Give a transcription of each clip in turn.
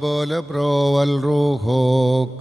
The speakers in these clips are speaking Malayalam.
പോലെ പ്രോവൽ റൂഹോ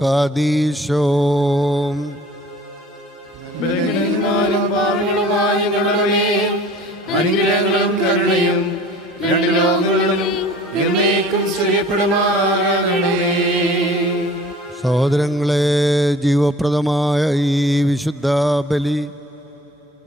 കദീശോ. ബലഹീനന്മാരും പാപികളുമായ ഞങ്ങളുടെ മേൽ അനുഗ്രഹങ്ങളും കരുണയും രണ്ട് ലോകങ്ങളിലും എന്നേക്കും ശ്രീപ്പെടുമാറാകണേ സഹോദരങ്ങളെ ജീവപ്രദമായ ഈ വിശുദ്ധ ബലി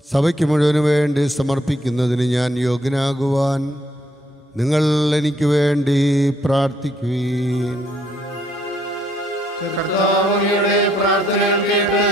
സഭയ്ക്ക് മുഴുവൻ വേണ്ടി സമർപ്പിക്കുന്നതിന് ഞാൻ യോഗ്യനാകുവാൻ നിങ്ങൾ എനിക്ക് വേണ്ടി പ്രാർത്ഥനകൾ കേട്ട്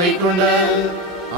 കൈക്കൊണ്ട്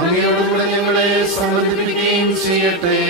അങ്ങയോടുകൂടെ ഞങ്ങളെ സംബന്ധിപ്പിക്കുകയും ചെയ്യട്ടെ.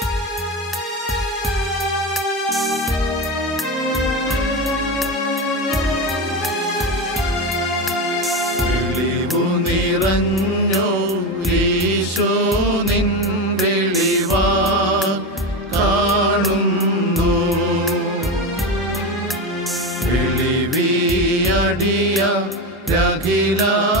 Love.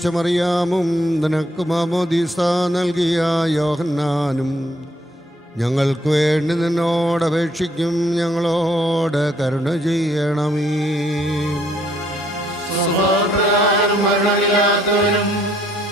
പ്രസവിച്ച മറിയാമും നിനക്ക് മാമോദീസ നൽകിയ യോഹന്നാനും. ഞങ്ങൾക്ക് വേണ്ടി നിന്നോട് അപേക്ഷിക്കും ഞങ്ങളോട് കരുണ ചെയ്യണമേ. മരണമില്ലാത്തവനും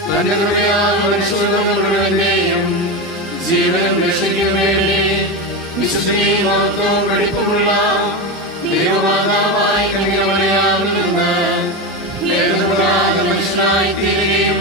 തന്റെ കൃപയാൽ മനുഷ്യരുടെ മുഴുവന്റെയും ജീവനും രക്ഷയ്ക്കും വേണ്ടി വെടിപ്പുമുള്ള ദൈവമാതാവായി മനുഷ്യനായി തീരുകയും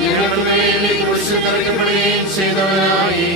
ഞങ്ങൾക്ക് വേണ്ടി കുറിച്ച് തറയ്ക്കപ്പെടുകയും ചെയ്തവനായി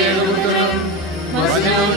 ഏകപുത്രനും വചനവും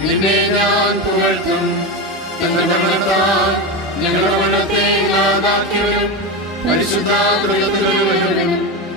നിന്നെ ഞാൻ പുകഴ്ത്തും. തങ്ങളുടെ മരണത്താൽ ഞങ്ങളുടെ മരണത്തെ ഇല്ലാതാക്കിയവരും പരിശുദ്ധ തൃകത്തിലൊരുവനും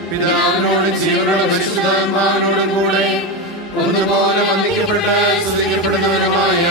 പിതാവിനോടും ജീവനുള്ള പരിശുദ്ധാത്മാവിനോടും കൂടെ ഒന്നുപോലെ വന്ദിക്കപ്പെട്ട് ശ്രദ്ധിക്കപ്പെടുന്നവരുമായ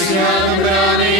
ശിയാതമ്പുരാനെ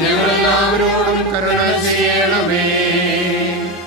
ഞങ്ങളെല്ലാവരോടും കരുണ ചെയ്യണമേ.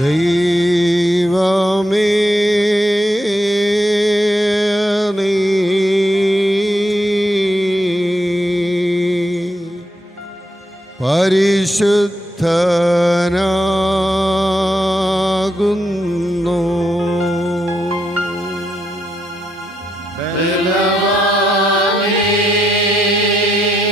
ദൈവമേ.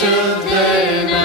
should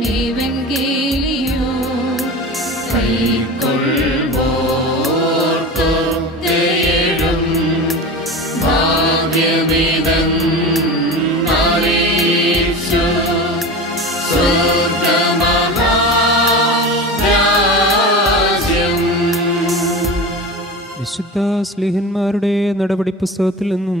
വിശുദ്ധ സ്ലിഹന്മാരുടെ നടപടി പുസ്തകത്തിൽ നിന്നും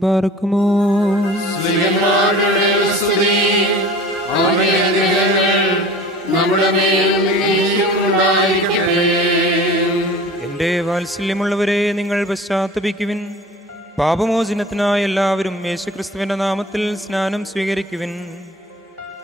പാർക്കുമോ എന്റെ വാത്സല്യമുള്ളവരെ നിങ്ങൾ പശ്ചാത്തപിക്കുവിൻ. പാപമോചനത്തിനായി എല്ലാവരും യേശുക്രിസ്തുവിന്റെ നാമത്തിൽ സ്നാനം സ്വീകരിക്കുവിൻ.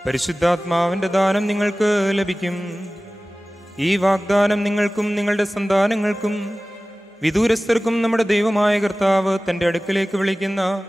പരിശുദ്ധാത്മാവിന്റെ ദാനം നിങ്ങൾക്ക് ലഭിക്കും. ഈ വാഗ്ദാനം നിങ്ങൾക്കും നിങ്ങളുടെ സന്താനങ്ങൾക്കും വിദൂരസ്ഥർക്കും നമ്മുടെ ദൈവമായ കർത്താവ് തന്റെ അടുക്കലേക്ക് വിളിക്കുന്ന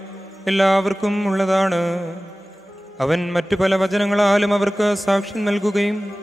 എല്ലാവർക്കും ഉള്ളതാണ്. അവൻ മറ്റു പല വചനങ്ങളാലും അവർക്ക് സാക്ഷ്യം നൽകുകയും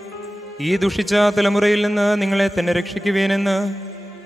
ഈ ദുഷിച്ച തലമുറയിൽ നിന്ന് നിങ്ങളെ തന്നെ രക്ഷിക്കുവേനെന്ന്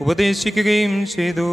ഉപദേശിക്കുകയും ചെയ്തു.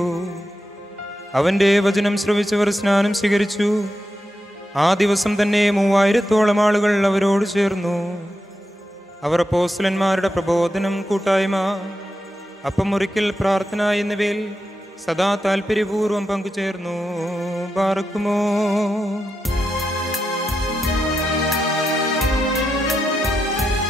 അവന്റെ വചനം ശ്രവിച്ചവർ സ്നാനം സ്വീകരിച്ചു. ആ ദിവസം തന്നെ മൂവായിരത്തോളം ആളുകൾ അവരോട് ചേർന്നു. അവർ പോസ്റ്റലന്മാരുടെ പ്രബോധനം കൂട്ടായ്മ അപ്പം മുറിക്കൽ പ്രാർത്ഥന എന്നിവയിൽ സദാ താല്പര്യപൂർവം പങ്കുചേർന്നു. പാർക്കുമോ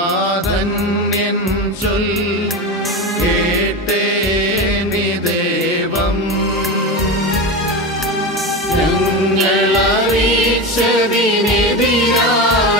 ശ്രീകാതന്യൻ ചൊൽ കേട്ടേ നിദേവം ഞങ്ങളറിയിച്ചതിനെതിരായി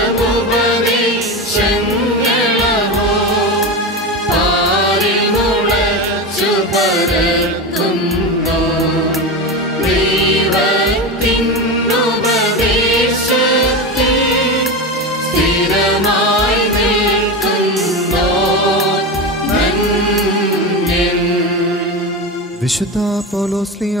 വിശുദ്ധ പോലോസ്ലിയ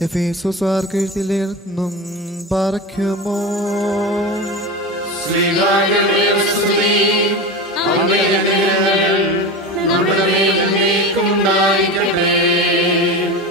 എഫേസുസാർക്കെഴുതിലേർന്നും പാറയ്ക്കുമോ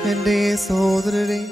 എന്റെ സഹോദരരെ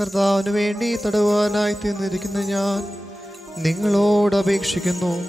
കർത്താവിന് വേണ്ടി തടവാനായി തീർന്നിരിക്കുന്ന ഞാൻ നിങ്ങളോട് അപേക്ഷിക്കുന്നു.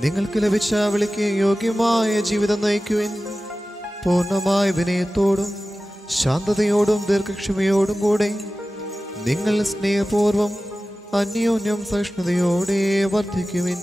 നിങ്ങൾക്ക് ലഭിച്ച വിളിക്ക് യോഗ്യമായ ജീവിതം നയിക്കുവിൻ. പൂർണമായ വിനയത്തോടും ശാന്തതയോടും ദീർഘക്ഷമയോടും കൂടെ നിങ്ങൾ സ്നേഹപൂർവം അന്യോന്യം സഹിഷ്ണുതയോടെ വർദ്ധിക്കുവിൻ.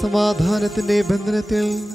സമാധാനത്തിന്റെ ബന്ധനത്തിൽ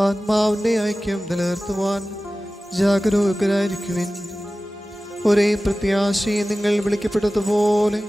ആത്മാവിന്റെ ഐക്യം നിലനിർത്തുവാൻ ജാഗരൂകരായിരിക്കുവിൻ. ഒരേ പ്രത്യാശയെ നിങ്ങൾ വിളിക്കപ്പെട്ടതുപോലെ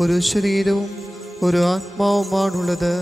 ഒരു ശരീരവും ഒരു ആത്മാവുമാണുള്ളത്.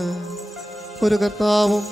ഒരു കർത്താവും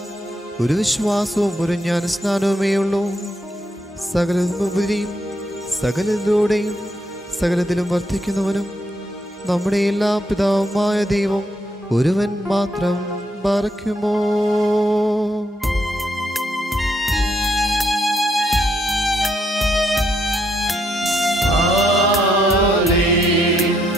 ഒരു വിശ്വാസവും ഒരു ജ്ഞാനസ്നാനവുമേ ഉള്ളൂ സകലതുപരിയും സകലതിലൂടെയും സകലത്തിലും വർദ്ധിക്കുന്നവനും നമ്മുടെ എല്ലാ പിതാവുമായ ദൈവം ഒരുവൻ മാത്രം പറയ്ക്കുമോ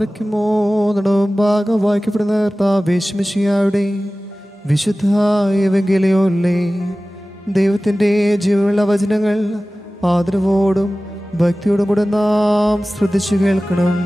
ബാറയ്ക്കുമോ നടവും ഭാഗം വായിക്കപ്പെടുന്ന കർത്താവേശ്മിഷിയായുടെ വിശുദ്ധ എവങ്കലിയോല്ലേ ദൈവത്തിന്റെ ജീവനുള്ള വചനങ്ങൾ ആദരവോടും ഭക്തിയോടും കൂടെ നാം ശ്രദ്ധിച്ചു കേൾക്കണം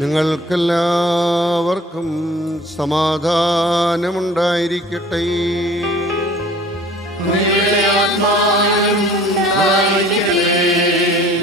നിങ്ങൾക്കെല്ലാവർക്കും സമാധാനമുണ്ടായിരിക്കട്ടെ ഉണ്ടായിരിക്കട്ടെ.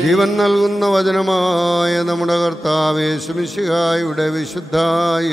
ജീവൻ നൽകുന്ന വചനമായ നമ്മുടെ കർത്താവേശുമിശിഹായുടെ സുമിശിഹായുടെ വിശുദ്ധ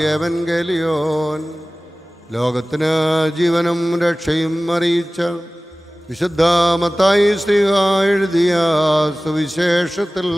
ഏവൻഗലിയോൻ ലോകത്തിന് ജീവനും രക്ഷയും അറിയിച്ച വിശുദ്ധ മത്തായി ശ്രീഹ എഴുതിയ സുവിശേഷത്തിൽ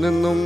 നിന്നും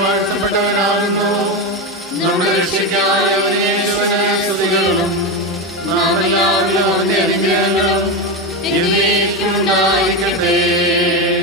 വാഴ്ത്തപ്പെട്ടവനാകുന്നു നമ്മുടെ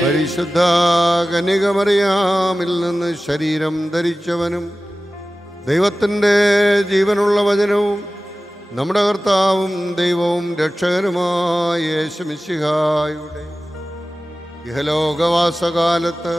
പരിശുദ്ധ നിന്ന് ശരീരം ധരിച്ചവനും ദൈവത്തിന്റെ ജീവനുള്ള വചനവും നമ്മുടെ കർത്താവും ദൈവവും രക്ഷകനുമായ യേശുമിശിഹായുടെ ഇഹലോകവാസകാലത്ത്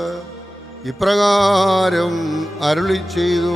ഇപ്രകാരം അരുളി ചെയ്തു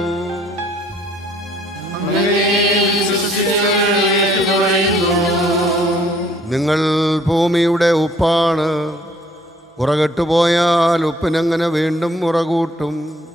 നിങ്ങൾ ഭൂമിയുടെ ഉപ്പാണ്. ഉറകെട്ടുപോയാൽ ഉപ്പിനെങ്ങനെ വീണ്ടും ഉറകൂട്ടും?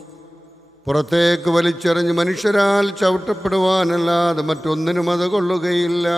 പുറത്തേക്ക് വലിച്ചെറിഞ്ഞ് മനുഷ്യരാൽ ചവിട്ടപ്പെടുവാനല്ലാതെ മറ്റൊന്നിനും അത് കൊള്ളുകയില്ല.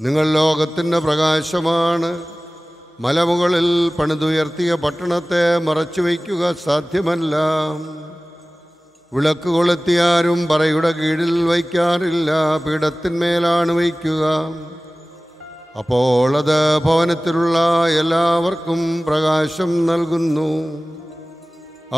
നിങ്ങൾ ലോകത്തിന്റെ പ്രകാശമാണ്. മലമുകളിൽ പണിതുയർത്തിയ പട്ടണത്തെ മറച്ചു വയ്ക്കുക സാധ്യമല്ല. വിളക്ക് കൊളുത്തിയാരും പറയുടെ കീഴിൽ വയ്ക്കാറില്ല പീഠത്തിന്മേലാണ് വയ്ക്കുക. അപ്പോൾ അത് ഭവനത്തിലുള്ള എല്ലാവർക്കും പ്രകാശം നൽകുന്നു.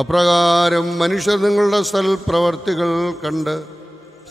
അപ്രകാരം മനുഷ്യർ നിങ്ങളുടെ സൽപ്രവർത്തികൾ കണ്ട്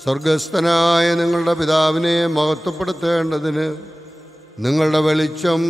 സ്വർഗസ്ഥനായ നിങ്ങളുടെ പിതാവിനെ മഹത്വപ്പെടുത്തേണ്ടതിന് നിങ്ങളുടെ വെളിച്ചം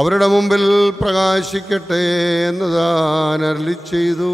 അവരുടെ മുമ്പിൽ പ്രകാശിക്കട്ടെ എന്നതാണ് അരളി ചെയ്തു.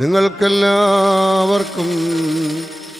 നിങ്ങൾക്കെല്ലാവർക്കും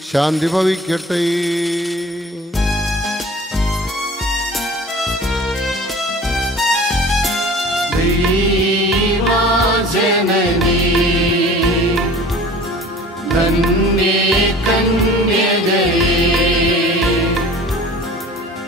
ശാന്തി ഭവിക്കട്ടെ. ദൈവാജനനീ ധന്യേ കന്യകേ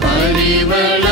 പരിവളധൂപത്തോ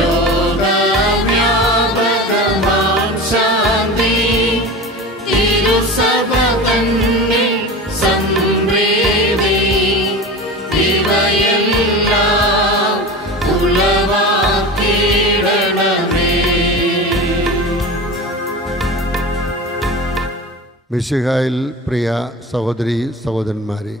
മിശിഹായിൽ പ്രിയ സഹോദരി സഹോദരന്മാരെ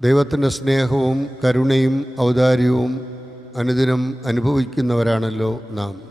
ദൈവത്തിന്റെ സ്നേഹവും കരുണയും ഔദാര്യവും അനുദിനം അനുഭവിക്കുന്നവരാണല്ലോ നാം.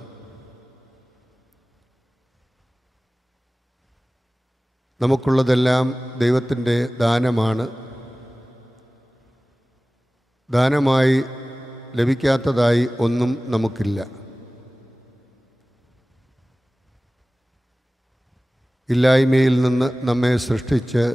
നമുക്കുള്ളതെല്ലാം ദൈവത്തിന്റെ ദാനമാണ്. ദാനമായി ലഭിക്കാത്തതായി ഒന്നും നമുക്കില്ല. ഇല്ലായ്മയിൽ നിന്ന് നമ്മെ സൃഷ്ടിച്ച്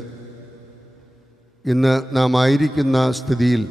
ഇന്ന് നാം ആയിരിക്കുന്ന സ്ഥിതിയിൽ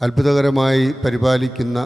അത്ഭുതകരമായി പരിപാലിക്കുന്ന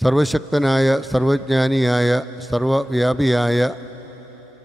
സർവശക്തനായ സർവജ്ഞാനിയായ സർവവ്യാപിയായ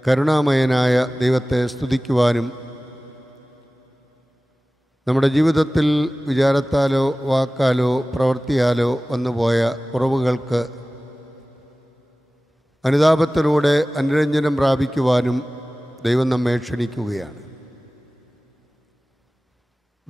കരുണാമയനായ ദൈവത്തെ സ്തുതിക്കുവാനും നമ്മുടെ ജീവിതത്തിൽ വിചാരത്താലോ വാക്കാലോ പ്രവൃത്തിയാലോ വന്നുപോയ കുറവുകൾക്ക് അനുതാപത്തിലൂടെ അനുരഞ്ജനം പ്രാപിക്കുവാനും ദൈവം നമ്മെ ക്ഷണിക്കുകയാണ്.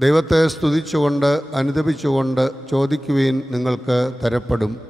ദൈവത്തെ സ്തുതിച്ചുകൊണ്ട് അനുദപിച്ചുകൊണ്ട് ചോദിക്കുവീൻ നിങ്ങൾക്ക് തരപ്പെടും.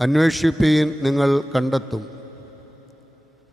അന്വേഷിപ്പീൻ നിങ്ങൾ കണ്ടെത്തും.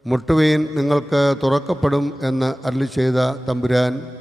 മുട്ടുവീൻ നിങ്ങൾക്ക് തുറക്കപ്പെടും എന്ന് അരളി ചെയ്ത തമ്പുരാൻ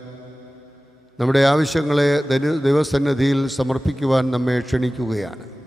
നമ്മുടെ ആവശ്യങ്ങളെ ദൈവ- ദൈവസന്നിധിയിൽ സമർപ്പിക്കുവാൻ നമ്മെ ക്ഷണിക്കുകയാണ്.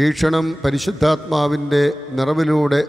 ഈ ക്ഷണം പരിശുദ്ധാത്മാവിന്റെ നിറവിലൂടെ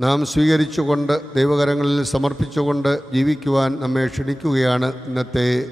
നാം സ്വീകരിച്ചുകൊണ്ട് ദൈവകരങ്ങളിൽ സമർപ്പിച്ചുകൊണ്ട് ജീവിക്കുവാൻ നമ്മെ ക്ഷണിക്കുകയാണ് ഇന്നത്തെ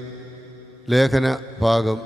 ലേഖന ഭാഗം.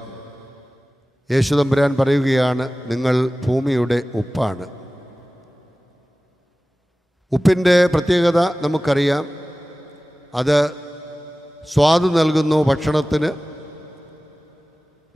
യേശുദമ്പുരാൻ പറയുകയാണ് നിങ്ങൾ ഭൂമിയുടെ ഉപ്പാണ്. ഉപ്പിന്റെ പ്രത്യേകത നമുക്കറിയാം. അത് സ്വാദ് നൽകുന്നു ഭക്ഷണത്തിന്.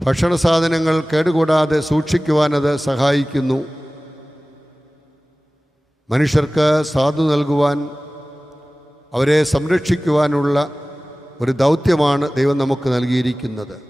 ഭക്ഷണ സാധനങ്ങൾ കേടുകൂടാതെ സൂക്ഷിക്കുവാനത് സഹായിക്കുന്നു. മനുഷ്യർക്ക് സാധു നൽകുവാൻ അവരെ സംരക്ഷിക്കുവാനുള്ള ഒരു ദൗത്യമാണ് ദൈവം നമുക്ക് നൽകിയിരിക്കുന്നത്.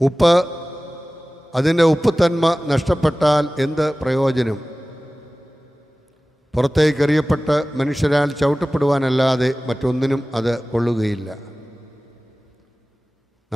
ഉപ്പ് അതിന്റെ ഉപ്പുത്തന്മ നഷ്ടപ്പെട്ടാൽ എന്ത് പ്രയോജനം? പുറത്തേക്കെറിയപ്പെട്ട് മനുഷ്യരാൽ ചവിട്ടപ്പെടുവാനല്ലാതെ മറ്റൊന്നിനും അത് കൊള്ളുകയില്ല.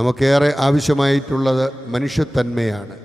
നമുക്കേറെ ആവശ്യമായിട്ടുള്ളത് മനുഷ്യത്തന്മയാണ്.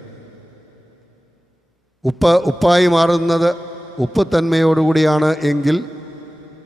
ഉപ്പ് ഉപ്പായി മാറുന്നത് ഉപ്പ് തന്മയോടുകൂടിയാണ് എങ്കിൽ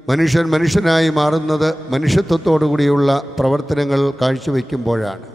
മനുഷ്യൻ മനുഷ്യനായി മാറുന്നത് മനുഷ്യത്വത്തോടുകൂടിയുള്ള പ്രവർത്തനങ്ങൾ കാഴ്ചവെക്കുമ്പോഴാണ്.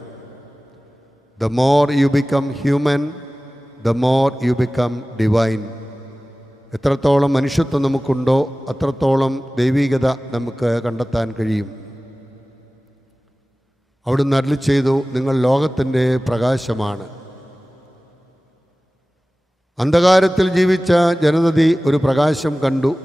The more you become human the more you become divine എത്രത്തോളം മനുഷ്യത്വം നമുക്കുണ്ടോ അത്രത്തോളം ദൈവികത നമുക്ക് കണ്ടെത്താൻ കഴിയും. അവിടുന്ന് അരുളി ചെയ്തു നിങ്ങൾ ലോകത്തിന്റെ പ്രകാശമാണ്. അന്ധകാരത്തിൽ ജീവിച്ച ജനനദി ഒരു പ്രകാശം കണ്ടു.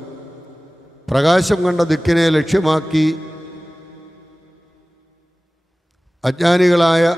പ്രകാശം കണ്ട ദിക്കിനെ ലക്ഷ്യമാക്കി അജ്ഞാനികളായ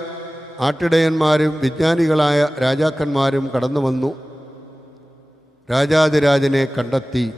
ആട്ടിടയന്മാരും വിജ്ഞാനികളായ രാജാക്കന്മാരും കടന്നു വന്നു രാജാതിരാജനെ കണ്ടെത്തി.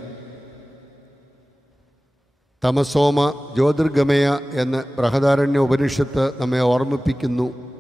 തമസോമ ജ്യോതിർഗമയ എന്ന് ബൃഹദാരണ്യ ഉപനിഷത്ത് നമ്മെ ഓർമ്മിപ്പിക്കുന്നു.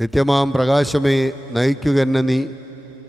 നിത്യമാം പ്രകാശമേ നയിക്കുകെന്ന നീ.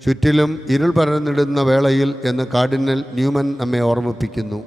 ചുറ്റിലും ഇരുൾ പരന്നിടുന്ന വേളയിൽ എന്ന് കാർഡിനൽ ന്യൂമൻ നമ്മെ ഓർമ്മിപ്പിക്കുന്നു.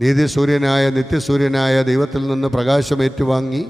നീതിസൂര്യനായ നിത്യസൂര്യനായ ദൈവത്തിൽ നിന്ന് പ്രകാശം ഏറ്റുവാങ്ങി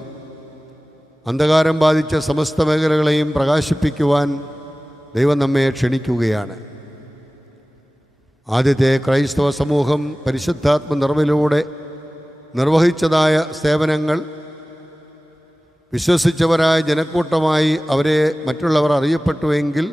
അന്ധകാരം ബാധിച്ച സമസ്ത മേഖലകളെയും പ്രകാശിപ്പിക്കുവാൻ ദൈവം നമ്മെ ക്ഷണിക്കുകയാണ്. ആദ്യത്തെ ക്രൈസ്തവ സമൂഹം പരിശുദ്ധാത്മ നിറവിലൂടെ നിർവഹിച്ചതായ സേവനങ്ങൾ വിശ്വസിച്ചവരായ ജനക്കൂട്ടമായി അവരെ മറ്റുള്ളവർ അറിയപ്പെട്ടുവെങ്കിൽ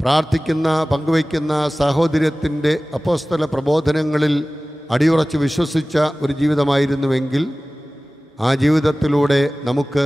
പ്രാർത്ഥിക്കുന്ന പങ്കുവയ്ക്കുന്ന സാഹോദര്യത്തിന്റെ അപ്പോസ്തല പ്രബോധനങ്ങളിൽ അടിയുറച്ച് വിശ്വസിച്ച ഒരു ജീവിതമായിരുന്നുവെങ്കിൽ ആ ജീവിതത്തിലൂടെ നമുക്ക്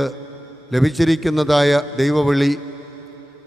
ലഭിച്ചിരിക്കുന്നതായ ദൈവവിളി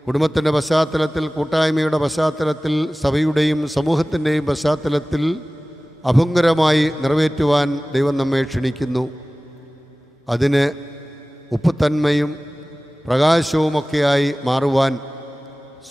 കുടുംബത്തിന്റെ പശ്ചാത്തലത്തിൽ കൂട്ടായ്മയുടെ പശ്ചാത്തലത്തിൽ സഭയുടെയും സമൂഹത്തിന്റെയും പശ്ചാത്തലത്തിൽ അഭുങ്കരമായി നിറവേറ്റുവാൻ ദൈവം നമ്മെ ക്ഷണിക്കുന്നു. അതിന് ഉപ്പുതന്മയും പ്രകാശവുമൊക്കെയായി മാറുവാൻ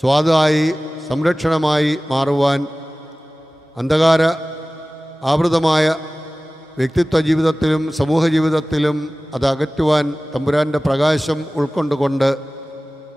സ്വാദായി സംരക്ഷണമായി മാറുവാൻ അന്ധകാര ആവൃതമായ വ്യക്തിത്വ ജീവിതത്തിലും സമൂഹ ജീവിതത്തിലും അത് അകറ്റുവാൻ തമ്പുരാന്റെ പ്രകാശം ഉൾക്കൊണ്ടുകൊണ്ട്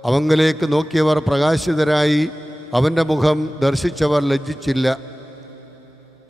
അവങ്കലേക്ക് നോക്കിയവർ പ്രകാശിതരായി അവന്റെ മുഖം ദർശിച്ചവർ ലജ്ജിച്ചില്ല.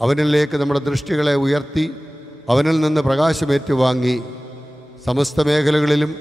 അവനിലേക്ക് നമ്മുടെ ദൃഷ്ടികളെ ഉയർത്തി അവനിൽ നിന്ന് പ്രകാശമേറ്റുവാങ്ങി. സമസ്ത മേഖലകളിലും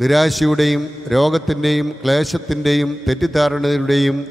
നിരാശയുടെയും രോഗത്തിന്റെയും ക്ലേശത്തിന്റെയും തെറ്റിദ്ധാരണയുടെയും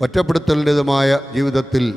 ഒറ്റപ്പെടുത്തലിന്റെതുമായ ജീവിതത്തിൽ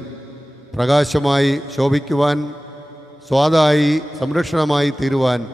പ്രകാശമായി ശോഭിക്കുവാൻ സ്വാദായി സംരക്ഷണമായി തീരുവാൻ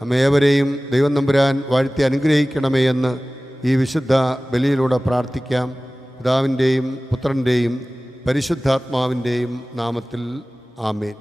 നമ്മേവരെയും ദൈവം നമ്പുരാൻ വാഴ്ത്തി അനുഗ്രഹിക്കണമേ എന്ന് ഈ വിശുദ്ധ ബലിയിലൂടെ പ്രാർത്ഥിക്കാം. പിതാവിന്റെയും പുത്രന്റെയും പരിശുദ്ധാത്മാവിന്റെയും നാമത്തിൽ ആമേൻ.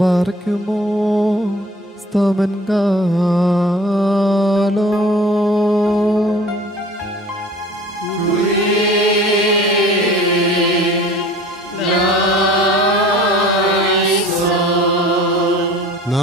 Barkimo സ്തമൻ galo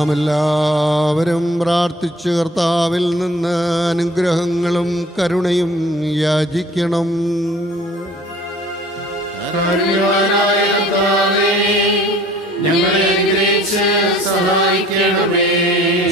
നാം എല്ലാവരും പ്രാർത്ഥിച്ച് കർത്താവിൽ നിന്ന് അനുഗ്രഹങ്ങളും കരുണയും യാചിക്കണം.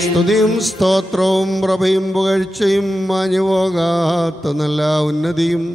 സ്തുതിയും സ്തോത്രവും പ്രഭയും പുകഴ്ചയും മാഞ്ഞുപോകാത്ത നല്ല ഉന്നതിയും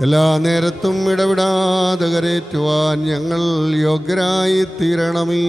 എല്ലാ നേരത്തും ഇടവിടാതെ കരേറ്റുവാൻ ഞങ്ങൾ യോഗ്യരായി തീരണമേ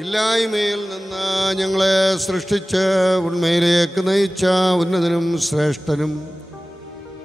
ഇല്ലായ്മയിൽ നിന്ന് ഞങ്ങളെ സൃഷ്ടിച്ച് ഉണ്മയിലേക്ക് നയിച്ച ഉന്നതനും ശ്രേഷ്ഠനും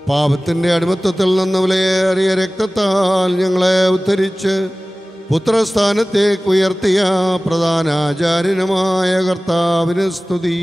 പാപത്തിന്റെ അടിമത്തത്തിൽ നിന്ന് വിലയേറിയ രക്തത്താൽ ഞങ്ങളെ ഉദ്ധരിച്ച് പുത്രസ്ഥാനത്തേക്ക് ഉയർത്തിയ പ്രധാനാചാര്യനുമായ കർത്താവിന് സ്തുതി.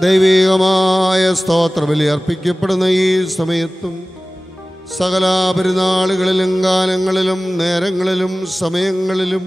ദൈവികമായ സ്തോത്രബലി അർപ്പിക്കപ്പെടുന്ന ഈ സമയത്തും സകല പെരുന്നാളുകളിലും കാലങ്ങളിലും നേരങ്ങളിലും സമയങ്ങളിലും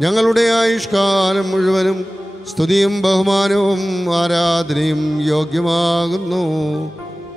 ഞങ്ങളുടെ ആയുഷ്കാലം മുഴുവനും സ്തുതിയും ബഹുമാനവും ആരാധനയും യോഗ്യമാകുന്നു.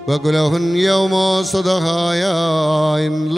ബകുലഹുൻ യൗമോ സദഹായ ഇൻ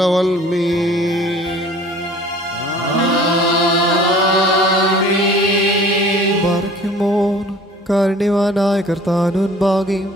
കാരുണ്യവാനായ കർത്താവിന് മുൻപാകെയും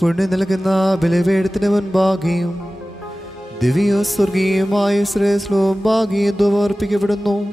പുണ്യം നൽകുന്ന ബലിപീഠത്തിന് മുൻപാകെയും ദിവ്യോ സ്വർഗീയമായ ശ്രേഷ്ഠവും ഭാഗ്യം ധൂമർപ്പിക്കപ്പെടുന്നു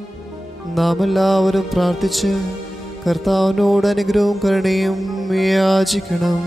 നാം എല്ലാവരും പ്രാർത്ഥിച്ച് കർത്താവിനോട് അനുഗ്രഹവും കരുണയും യാചിക്കണം.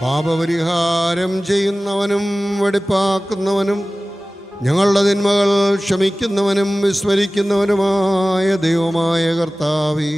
പാപപരിഹാരം ചെയ്യുന്നവനും വെടിപ്പാക്കുന്നവനും ഞങ്ങളുടെ തിന്മകൾ ക്ഷമിക്കുന്നവനും വിസ്മരിക്കുന്നവനുമായ ദൈവമായ കർത്താവേ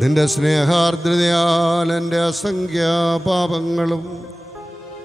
നിന്റെ സ്നേഹാർദ്രതയാൽ എന്റെ അസംഖ്യ പാപങ്ങളും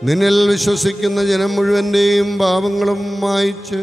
നിന്നിൽ വിശ്വസിക്കുന്ന ജനം മുഴുവന്റെയും പാപങ്ങളും മായിച്ച്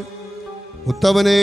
ഉത്തമനേ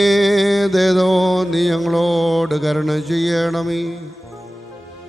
ദേതോ നീ ഞങ്ങളോട് കരുണ ചെയ്യണമേ.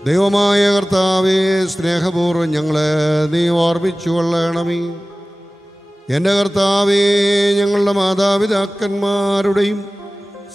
ദൈവമായ കർത്താവേ സ്നേഹപൂർവം ഞങ്ങളെ നീ ഓർമ്മിച്ചു കൊള്ളണമേ. എന്റെ കർത്താവേ ഞങ്ങളുടെ മാതാപിതാക്കന്മാരുടെയും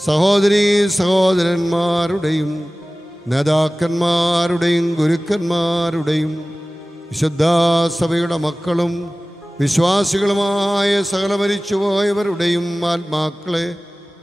സഹോദരീ സഹോദരന്മാരുടെയും നേതാക്കന്മാരുടെയും ഗുരുക്കന്മാരുടെയും വിശുദ്ധ സഭയുടെ മക്കളും വിശ്വാസികളുമായ സകല മരിച്ചുപോയവരുടെയും ആത്മാക്കളെ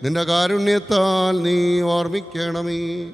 നിന്റെ കാരുണ്യത്താൽ നീ ഓർമ്മിക്കണമേ.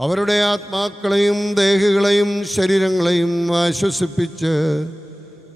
അവരുടെ ആത്മാക്കളെയും ദേഹികളെയും ശരീരങ്ങളെയും ആശ്വസിപ്പിച്ച്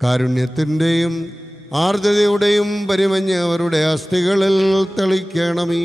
കാരുണ്യത്തിന്റെയും ആർദ്രതയുടെയും പരിമഞ്ഞ് അവരുടെ അസ്ഥികളിൽ തെളിക്കണമേ.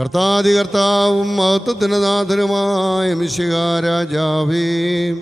കർത്താതി കർത്താവും മഹത്വത്തിന് നാഥനുമായ മിശിക രാജാവേ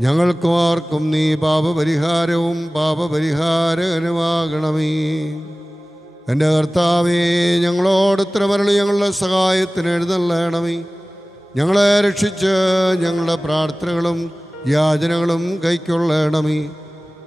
ഞങ്ങൾക്കും ആർക്കും നീ പാപപരിഹാരവും പാപപരിഹാരകനുമാകണമേ. എന്റെ കർത്താവേ ഞങ്ങളോട് ഇത്ര മരളി ഞങ്ങളുടെ സഹായത്തിന് എഴുന്നള്ളണമേ. ഞങ്ങളെ രക്ഷിച്ച് ഞങ്ങളുടെ പ്രാർത്ഥനകളും യാചനകളും കൈക്കൊള്ളണമേ.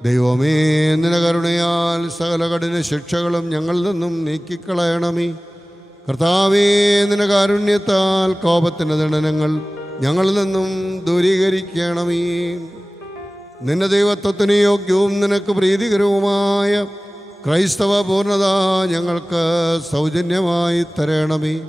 ദൈവമേ നിന കരുണയാൽ സകല കഠിന ശിക്ഷകളും ഞങ്ങളിൽ നിന്നും നീക്കിക്കളയണമേ. കർത്താവേ നിന കാരുണ്യത്താൽ കോപത്തിന്റെ ദണ്ഡനങ്ങൾ ഞങ്ങളിൽ നിന്നും ദൂരീകരിക്കണമേ. നിന്റെ ദൈവത്വത്തിന് യോഗ്യവും നിനക്ക് പ്രീതികരവുമായ ക്രൈസ്തവ പൂർണത ഞങ്ങൾക്ക് സൗജന്യമായി തരണമേ.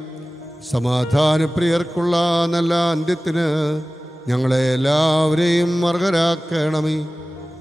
സമാധാനപ്രിയർക്കുള്ള നല്ല അന്ത്യത്തിന് ഞങ്ങളെ എല്ലാവരെയും അർഹരാക്കണമേ.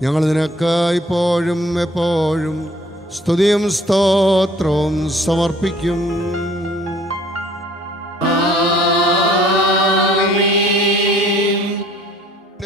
ഞങ്ങൾ നിനക്ക് ഇപ്പോഴും എപ്പോഴും സ്തുതിയും സ്തോത്രവും സമർപ്പിക്കും.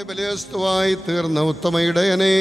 ബലിയസ്തുവായി തീർന്ന ഉത്തമയിടയനെ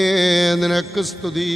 നിനക്ക് സ്തുതി.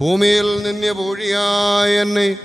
ഭൂമിയിൽ നിന്നെ പൂഴിയായ എന്നെ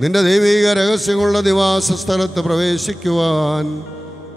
നിന്റെ ദൈവിക രഹസ്യമുള്ള നിവാസ സ്ഥലത്ത് പ്രവേശിക്കുവാൻ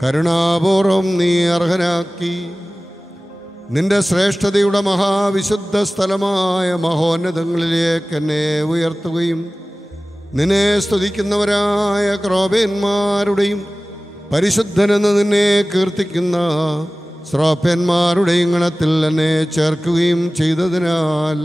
കരുണാപൂർവം നീ അർഹനാക്കി. നിന്റെ ശ്രേഷ്ഠതയുടെ മഹാവിശുദ്ധ സ്ഥലമായ മഹോന്നതങ്ങളിലേക്ക് എന്നെ ഉയർത്തുകയും നിന്നെ സ്തുതിക്കുന്നവരായ ക്രോപന്മാരുടെയും പരിശുദ്ധനെന്ന് നിന്നെ കീർത്തിക്കുന്ന ശ്രോപ്യന്മാരുടെ ഇങ്ങണത്തിൽ എന്നെ ചേർക്കുകയും ചെയ്തതിനാൽ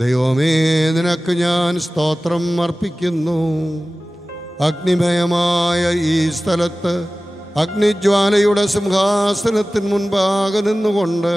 ദൈവമേ നിനക്ക് ഞാൻ സ്തോത്രം അർപ്പിക്കുന്നു. അഗ്നിമയമായ ഈ സ്ഥലത്ത് അഗ്നിജ്വാലയുടെ സിംഹാസനത്തിന് മുൻപാകെ നിന്നുകൊണ്ട്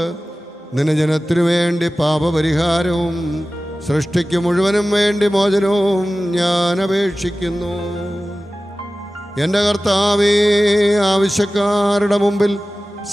നിനജനത്തിനു ജനത്തിനു വേണ്ടി പാപപരിഹാരവും സൃഷ്ടിക്ക് മുഴുവനും വേണ്ടി മോചനവും ഞാൻ അപേക്ഷിക്കുന്നു. എന്റെ കർത്താവേ ആവശ്യക്കാരുടെ മുമ്പിൽ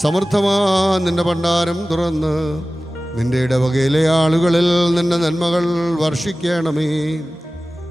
സമൃദ്ധമാ നിന്റെ ഭണ്ഡാരം തുറന്ന്. നിന്റെ ഇടവകയിലെ ആളുകളിൽ നിന്റെ നന്മകൾ വർഷിക്കണമേ.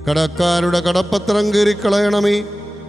കടക്കാരുടെ കടപ്പത്രം കീറിക്കളയണമേ.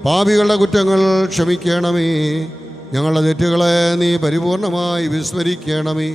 പാപികളുടെ കുറ്റങ്ങൾ ക്ഷമിക്കണമേ. ഞങ്ങളുടെ തെറ്റുകളെ നീ പരിപൂർണമായി വിസ്മരിക്കണമേ.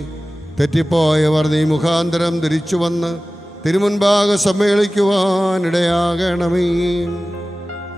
തെറ്റിപ്പോയവർ നീ മുഖാന്തരം തിരിച്ചു വന്ന് തിരുമുൻപാകെ സമ്മേളിക്കുവാൻ ഇടയാകണമേ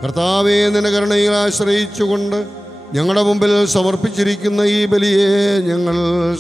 കർത്താവെ നിന്റെ കരുണയിൽ ആശ്രയിച്ചുകൊണ്ട് ഞങ്ങളുടെ മുമ്പിൽ സമർപ്പിച്ചിരിക്കുന്ന ഈ ബലിയെ ഞങ്ങൾ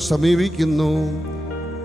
സമീപിക്കുന്നു.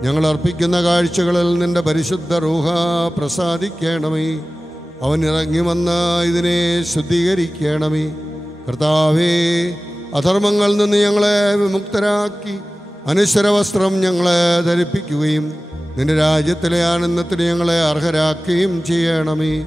ഞങ്ങൾ അർപ്പിക്കുന്ന കാഴ്ചകളിൽ നിന്റെ പരിശുദ്ധ റൂഹ പ്രസാദിക്കണമേ. അവൻ ഇറങ്ങി വന്ന് ഇതിനെ ശുദ്ധീകരിക്കണമേ. കർത്താവേ അധർമ്മങ്ങളിൽ നിന്ന് ഞങ്ങളെ വിമുക്തരാക്കി അനുസരവസ്ത്രം ഞങ്ങളെ ധരിപ്പിക്കുകയും നിന്റെ രാജ്യത്തിലെ ആനന്ദത്തിന് ഞങ്ങളെ അർഹരാക്കുകയും ചെയ്യണമേ.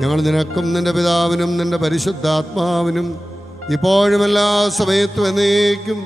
ഞങ്ങൾ നിനക്കും നിന്റെ പിതാവിനും നിന്റെ പരിശുദ്ധാത്മാവിനും ഇപ്പോഴും എല്ലാ സമയത്തും എന്നേക്കും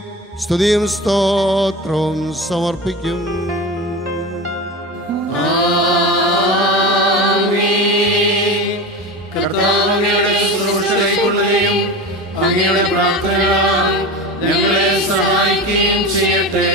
സ്തുതിയും സ്തോത്രവും സമർപ്പിക്കും. അങ്ങയുടെ പ്രാർത്ഥനകളാൽ ഞങ്ങളെ സഹായിക്കുകയും ചെയ്യട്ടെ.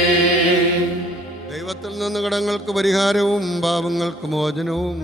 ദൈവത്തിൽ നിന്ന് കടങ്ങൾക്ക് പരിഹാരവും പാപങ്ങൾക്ക് മോചനവും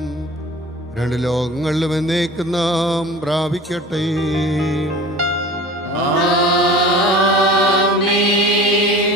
രണ്ട് ലോകങ്ങളിലും എന്നേക്കും നാം പ്രാപിക്കട്ടെ.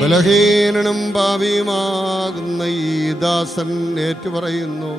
ബലഹീനനും പാപിയുമാകുന്ന ഈ ദാസൻ ഏറ്റുപറയുന്നു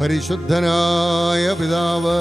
പരിശുദ്ധനായ പിതാവ്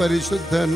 പരിശുദ്ധൻ.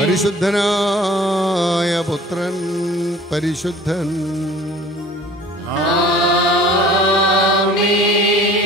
പരിശുദ്ധനായ പുത്രൻ പരിശുദ്ധൻ.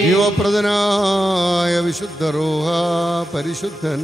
ജീവപ്രദനായ വിശുദ്ധ റൂഹ പരിശുദ്ധൻ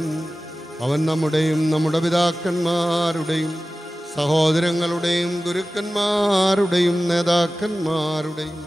അവൻ നമ്മുടെയും നമ്മുടെ പിതാക്കന്മാരുടെയും സഹോദരങ്ങളുടെയും ഗുരുക്കന്മാരുടെയും നേതാക്കന്മാരുടെയും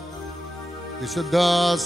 വിശുദ്ധ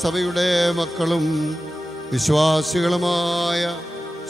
സഭയുടെ മക്കളും വിശ്വാസികളുമായ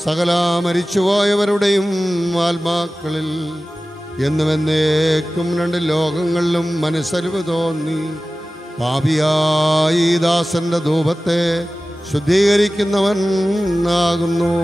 സകല മരിച്ചുപോയവരുടെയും ആത്മാക്കളിൽ എന്നുമെന്നേക്കും രണ്ട് ലോകങ്ങളിലും മനസ്സലിവ് തോന്നി. പാപിയായി ഈ ദാസന്റെ ധൂപത്തെ ശുദ്ധീകരിക്കുന്നവൻ ആകുന്നു.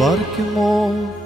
പാർക്കുമോ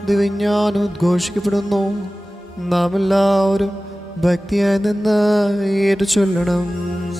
ദിവ്യജ്ഞാൻ ഉദ്ഘോഷിക്കപ്പെടുന്നു. നാം എല്ലാവരും ഭക്തിയായി നിന്ന് ഏറ്റു ചൊല്ലണം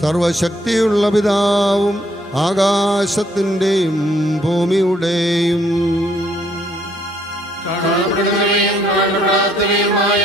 സർവശക്തിയുള്ള പിതാവും ആകാശത്തിന്റെയും ഭൂമിയുടെയും കാണപ്പെടുന്നവയും കാണപ്പെടാത്തവയുമായ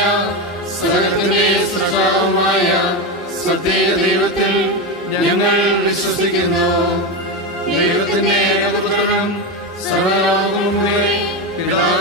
സകലത്തിന്റെ സൃഷ്ടാവുമായ സത്യ ദൈവത്തിൽ ഞങ്ങൾ വിശ്വസിക്കുന്നു. ദൈവത്തിന്റെ ഏകപുത്രനും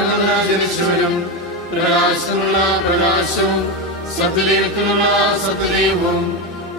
നിന്ന് ജനിച്ചവനും പ്രകാശമുള്ള പ്രകാശവും സത്യദൈവത്തിനുള്ള സത്യദൈവവും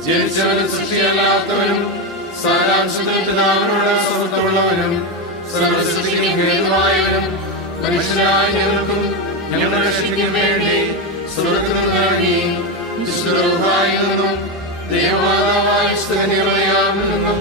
ജനിച്ചവനും സൃഷ്ടിയല്ലാത്തവനും സാരാംശത്തിൽ പിതാവിനോട് സുഹൃത്തുള്ളവനും സർവസൃഷ്ടിക്കും ഹേതുവായവനും മനുഷ്യരായ ഞങ്ങൾക്കും ഞങ്ങളുടെ രക്ഷയ്ക്കും വേണ്ടി സ്വർഗത്തിൽ നിന്നും ദൈവമാതാവായ സ്ഥലനികളയാമിൽ നിന്നും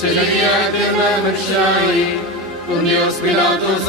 ശരീരയായി തീർന്ന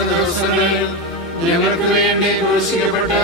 ദിവസങ്ങളിൽ ഞങ്ങൾക്ക് വേണ്ടി ക്രൂശിക്കപ്പെട്ട്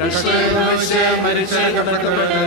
കഷ്ടമനുഷ്യ മരിച്ചടക്കപ്പെട്ടവർക്ക്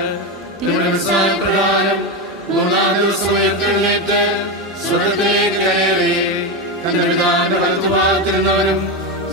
തിരുവനന്തപുരം പ്രകാരം മൂന്നാം ദിവസം ഉയർത്തെഴുന്നേറ്റ് സ്വർഗത്തിലേക്ക് കയറി തന്റെ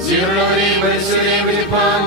ജീവനുള്ളവരെയും മനുഷ്യരെയും വിധിപ്പാൻ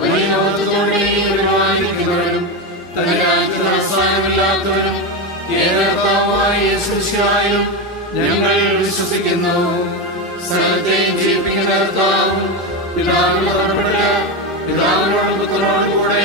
വലിയ മഹത്വത്തോടെ വരുമാനിക്കുന്നവനും തന്റെ രാജ്യത്തിന് അവസാനമില്ലാത്തവനും ഏകർത്താവുമായ യേശുശിയായും ഞങ്ങൾ വിശ്വസിക്കുന്നു സകലത്തെയും ജീവിപ്പിക്കുന്ന കർത്താവും പിതാവിനോട് പുറപ്പെട്ട് പിതാവിനോട് പുത്രനോട് കൂടെ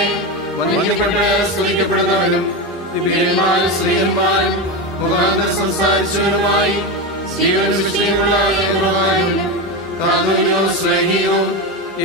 വന്ദിക്കപ്പെട്ട് സ്തുതിക്കപ്പെടുന്നവനും ദിവ്യന്മാരും സംസാരിച്ചവരുമായി ജീവൻ കാതോലിയോ സ്നേഹിയോ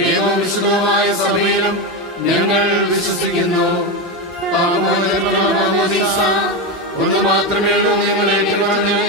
ഏകവും വിശുദ്ധവുമായ സഭയിലും ഞങ്ങൾ വിശ്വസിക്കുന്നു. ഒന്ന് മാത്രമേ ഉള്ളൂ നിങ്ങൾ ഏറ്റുപറഞ്ഞ്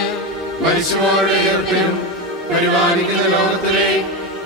മരിച്ചുപോരുടെ ഏർപ്പിനും പരിപാലിക്കുന്ന ലോകത്തിലെ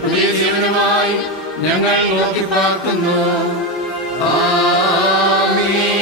പുതിയ ജീവനുമായി ഞങ്ങൾ നോക്കി പാർക്കുന്നു. ആമീൻ.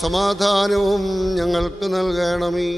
സമാധാനവും ഞങ്ങൾക്ക് നൽകണമേ.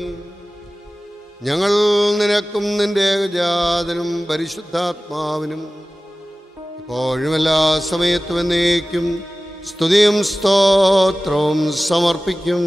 ഞങ്ങൾ നിനക്കും നിന്റെ ഏകജാതനും പരിശുദ്ധാത്മാവിനും ഇപ്പോഴും എല്ലാ സമയത്തും എന്നേക്കും സ്തുതിയും സ്തോത്രവും സമർപ്പിക്കും.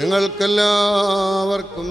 നിങ്ങൾക്കെല്ലാവർക്കും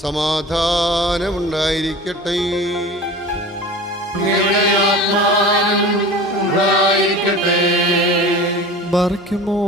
സമാധാനമുണ്ടായിരിക്കട്ടെ. ബാർക്കുമോ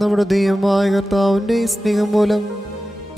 നമ്മുടെ ദൈവമായ കർത്താവിന്റെ സ്നേഹം മൂലം?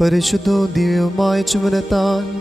പരിശുദ്ധവും ദിവ്യവുമായ ചുമനത്താൽ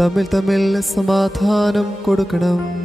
തമ്മിൽ തമ്മിൽ സമാധാനം കൊടുക്കണം.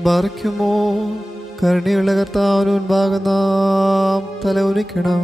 ബാർക്കുമോ കരുണയുള്ള കർത്താവിന് മുൻപാകെ നാം തല ഉനിക്കണം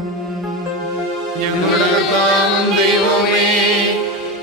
ഞങ്ങളുടെ കർത്താവും ദൈവമേ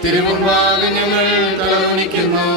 തിരുമുമ്പാകെ ഞങ്ങൾ തലകുനിക്കുന്നു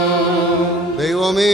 ദൈവമേ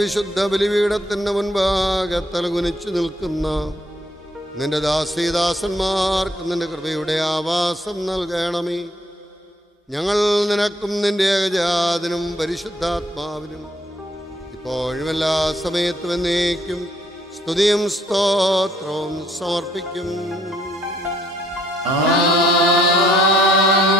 വിശുദ്ധ ബലിപീഠത്തിന്റെ മുൻപാകെ തലകുനിച്ചു നിൽക്കുന്ന നിന്റെ ദാസീദാസന്മാർക്ക് നിന്റെ കൃപയുടെ ആവാസം നൽകണമേ. ഞങ്ങൾ നിനക്കും നിന്റെ ഏകജാതിനും പരിശുദ്ധാത്മാവിനും ഇപ്പോഴും എല്ലാ സമയത്തും എന്നേക്കും സ്തുതിയും സ്തോത്രവും സമർപ്പിക്കും.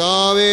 താവേ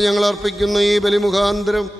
ഞങ്ങൾ അർപ്പിക്കുന്ന ഈ ബലിമുഖാന്തരം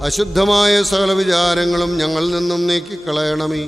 അശുദ്ധമായ സകല വിചാരങ്ങളും ഞങ്ങളിൽ നിന്നും നീക്കിക്കളയണമേ.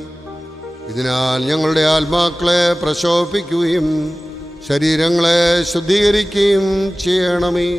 ഇതിനാൽ ഞങ്ങളുടെ ആത്മാക്കളെ പ്രശോഭിക്കുകയും ശരീരങ്ങളെ ശുദ്ധീകരിക്കുകയും ചെയ്യണമേ.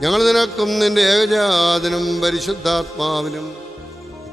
ഞങ്ങൾ നിനക്കും നിന്റെ ഏകജാതനും പരിശുദ്ധാത്മാവിനും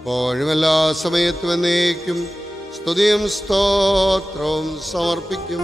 ഇപ്പോഴും എല്ലാ സമയത്തും എന്നേക്കും സ്തുതിയും സ്തോത്രവും സമർപ്പിക്കും.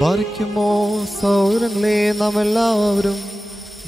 ഭരിക്കുമോ സൗരങ്ങളെ നാം എല്ലാവരും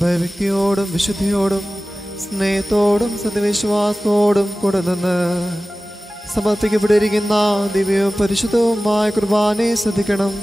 ഭയഭക്തിയോടും വിശുദ്ധിയോടും സ്നേഹത്തോടും സത്യവിശ്വാസത്തോടും കൂടെ നിന്ന് സമർപ്പിക്കപ്പെട്ടിരിക്കുന്ന ദിവ്യവും പരിശുദ്ധവുമായ കുർബാനെ ശ്രദ്ധിക്കണം.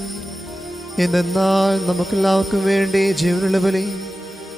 എന്തെന്നാൽ നമുക്കെല്ലാവർക്കും വേണ്ടി ജീവനുള്ള ബലി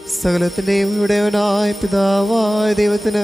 സകലത്തിന്റെയും ഇവിടെയവനായ പിതാവായ ദൈവത്തിന്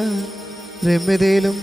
രമ്യതയിലും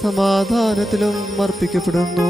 സമാധാനത്തിലും അർപ്പിക്കപ്പെടുന്നു.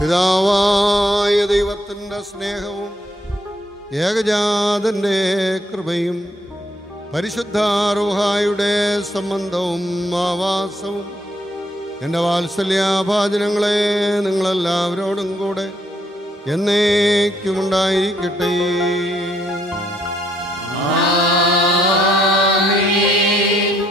പിതാവായ ദൈവത്തിന്റെ സ്നേഹവും ഏകജാതന്റെ കൃപയും പരിശുദ്ധാരോഹായുടെ സംബന്ധവും ആവാസവും എന്റെ വാത്സല്യാഭാചനങ്ങളെ നിങ്ങളെല്ലാവരോടും കൂടെ എന്നേക്കുമുണ്ടായിരിക്കട്ടെ.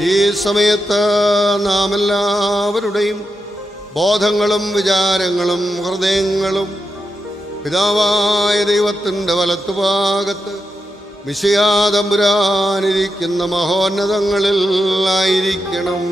ഈ സമയത്ത് നാം എല്ലാവരുടെയും ബോധങ്ങളും വിചാരങ്ങളും ഹൃദയങ്ങളും പിതാവായ ദൈവത്തിന്റെ വലത്തുഭാഗത്ത് മിശയാതമ്പുരാനിരിക്കുന്ന മഹോന്നതങ്ങളിൽ ആയിരിക്കണം.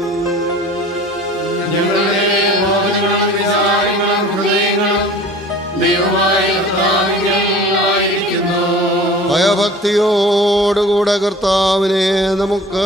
ഭയഭക്തിയോടുകൂടെ കർത്താവിനെ നമുക്ക്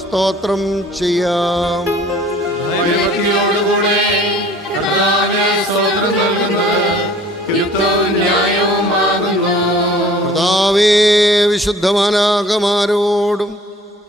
സ്തോത്രം ചെയ്യാം. ഭയഭക്തിയോടുകൂടെ കർത്താവിന് സ്തോത്രം നൽകുന്നത് യുക്തവും കർത്താവേ വിശുദ്ധമാലാഖമാരോടും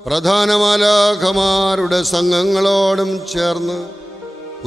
പ്രധാനമാലാഖമാരുടെ സംഘങ്ങളോടും ചേർന്ന്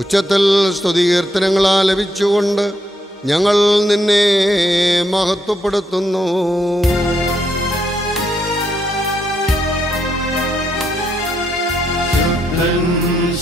ഉച്ചത്തിൽ സ്തുതികീർത്തനങ്ങൾ ആലപിച്ചുകൊണ്ട് ഞങ്ങൾ നിന്നെ മഹത്വപ്പെടുത്തുന്നു.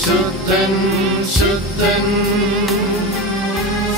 ശുദ്ധൻ ശുദ്ധൻ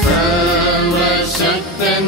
സർവശക്തൻ.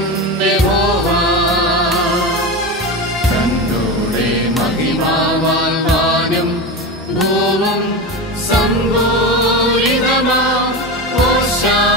सन्मोयि नोषा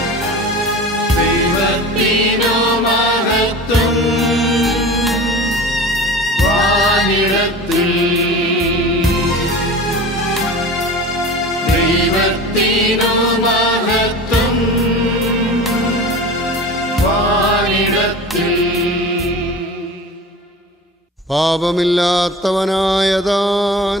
പാപമില്ലാത്തവനായ താൻ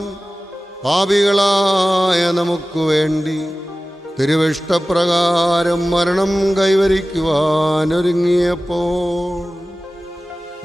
പാപികളായ നമുക്കു വേണ്ടി തിരുവിഷ്ടപ്രകാരം മരണം കൈവരിക്കുവാൻ ഒരുങ്ങിയപ്പോൾ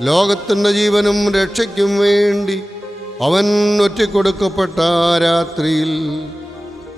ലോകത്തിന്റെ ജീവനും രക്ഷയ്ക്കും വേണ്ടി അവൻ ഒറ്റിക്കൊടുക്കപ്പെട്ട രാത്രിയിൽ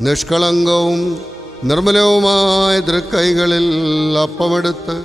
നിഷ്കളങ്കവും നിർമ്മലവുമായ ദൃക്കൈകളിൽ അപ്പമെടുത്ത്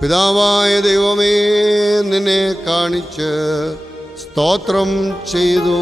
പിതാവായ ദൈവമേ നിന്നെ കാണിച്ച് സ്തോത്രം ചെയ്തു.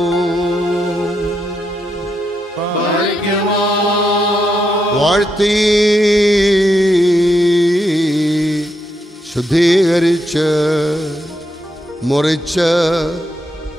വാഴ്ത്തി ശുദ്ധീകരിച്ച് മുറിച്ച്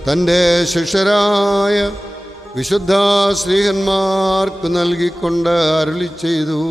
തന്റെ ശിഷ്യരായ വിശുദ്ധ ശ്രീഹന്മാർക്ക് നൽകിക്കൊണ്ട് അരുളി ചെയ്തു.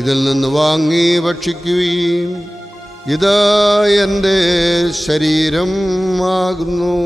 ഇതിൽ നിന്ന് വാങ്ങി ഭക്ഷിക്കുകയും ഇത് എന്റെ ശരീരം ആകുന്നു.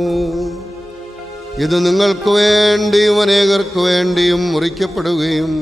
ഇത് നിങ്ങൾക്ക് വേണ്ടിയും അനേകർക്ക് വേണ്ടിയും മുറിക്കപ്പെടുകയും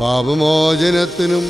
പാപമോചനത്തിനും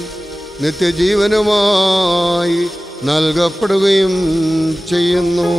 നിത്യജീവനുമായി നൽകപ്പെടുകയും ചെയ്യുന്നു.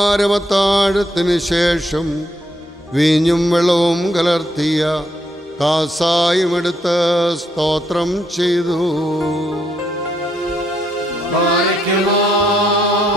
അപ്രകാരമത്താഴത്തിന് ശേഷം വീഞ്ഞും വെള്ളവും കലർത്തിയ കാസായും എടുത്ത് സ്തോത്രം ചെയ്തു.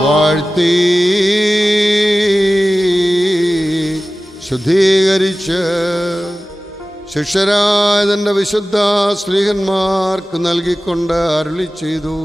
വാഴ്ത്തി ശുദ്ധീകരിച്ച് ശിഷ്യരായ തന്റെ വിശുദ്ധ സ്ത്രീഹന്മാർക്ക് നൽകിക്കൊണ്ട് അരുളി ചെയ്തു.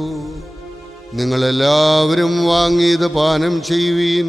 നിങ്ങളെല്ലാവരും വാങ്ങിയത് പാനം ചെയ്യുവീൻ.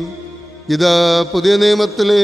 ഇത് പുതിയ നിയമത്തിലെ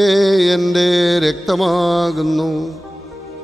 എന്റെ രക്തമാകുന്നു.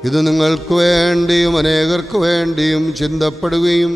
ഇത് നിങ്ങൾക്ക് വേണ്ടിയും അനേകർക്ക് വേണ്ടിയും ചിന്തപ്പെടുകയും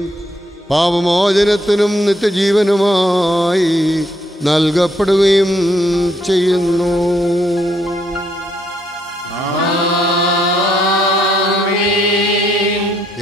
പാപമോചനത്തിനും നിത്യജീവനുമായി നൽകപ്പെടുകയും ചെയ്യുന്നു.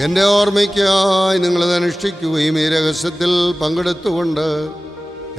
എന്റെ ഓർമ്മയ്ക്കായി നിങ്ങളത് അനുഷ്ഠിക്കുകയും ഈ രഹസ്യത്തിൽ പങ്കെടുത്തുകൊണ്ട്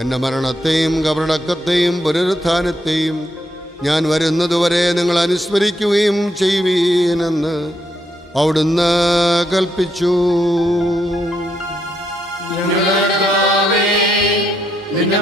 എന്റെ മരണത്തെയും കബറടക്കത്തെയും പുനരുത്ഥാനത്തെയും ഞാൻ വരുന്നതുവരെ നിങ്ങൾ അനുസ്മരിക്കുകയും ചെയ്യുവീനെന്ന് അവിടുന്ന് കൽപ്പിച്ചു. നിന്റെ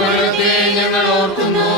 ഓർക്കുന്നു.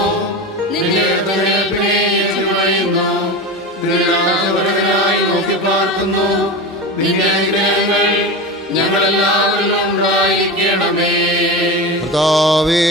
കർത്താവേ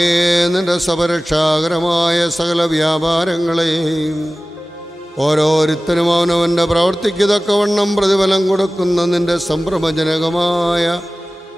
നിന്റെ സപരക്ഷാകരമായ സകല വ്യാപാരങ്ങളെയും ഓരോരുത്തരും അവനവന്റെ പ്രവർത്തിക്ക് തക്കവണ്ണം പ്രതിഫലം കൊടുക്കുന്ന നിന്റെ സംഭ്രമജനകമായ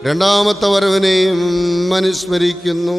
രണ്ടാമത്തെ വരവിനെയും അനുസ്മരിക്കുന്നു.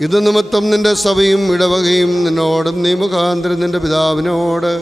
ഇത് നിമിത്തം നിന്റെ സഭയും ഇടവകയും നിന്നോടും നീ മുഖാന്തരം നിന്റെ പിതാവിനോട്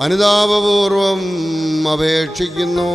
അനുതാപപൂർവം അപേക്ഷിക്കുന്നു.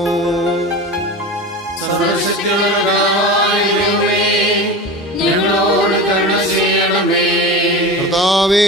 കർത്താവേ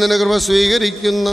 നിന്റെ കൃപ സ്വീകരിക്കുന്ന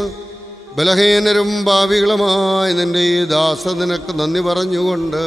ബലഹീനരും ഭാവികളുമായി നിന്റെ ഈ ദാസ നിനക്ക് നന്ദി പറഞ്ഞുകൊണ്ട്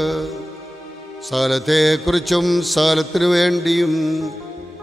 സകലത്തെക്കുറിച്ചും സകലത്തിനു വേണ്ടിയും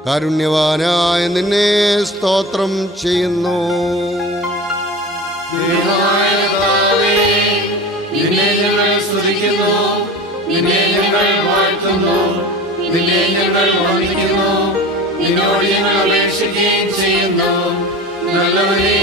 കാരുണ്യവാനായ നിന്നെ സ്തോത്രം ചെയ്യുന്നു. വാഴ്ത്തുന്നു നിന്നെ ഞങ്ങൾ വന്ദിക്കുന്നു നിന്നോട് ഞങ്ങൾ അപേക്ഷിക്കുകയും ചെയ്യുന്നു നല്ലവനെ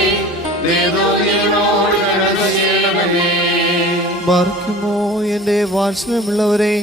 ബാർക്കുമോ എന്റെ വാത്സല്യമുള്ളവരെ?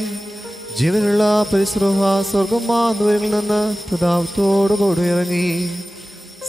ജീവനുള്ള പരിശ്രമ സ്വർഗമാ ദൂരങ്ങളിൽ നിന്ന് പ്രതാപത്തോടുകൂടി ഇറങ്ങി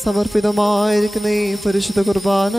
സമർപ്പിതമായിരിക്കുന്ന ഈ പരിശുദ്ധ കുർബാന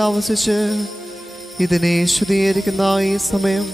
ആവസിച്ച് ഇതിനെ ശുദ്ധീകരിക്കുന്ന ഈ സമയം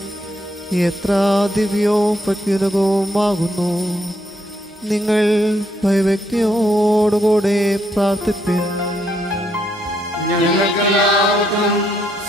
എത്ര ദിവ്യവും പ്രത്യുനകവുമാകുന്നു നിങ്ങൾ ഭയഭക്തിയോടുകൂടെ പ്രാർത്ഥിപ്പിൻ. ഞങ്ങൾക്കെല്ലാവർക്കും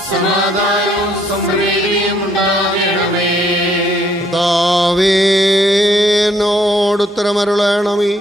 സമാധാനവും സമൃദ്ധിയും ഉണ്ടാകണമേ. കർത്താവേനോടുത്തരമരുളണമേ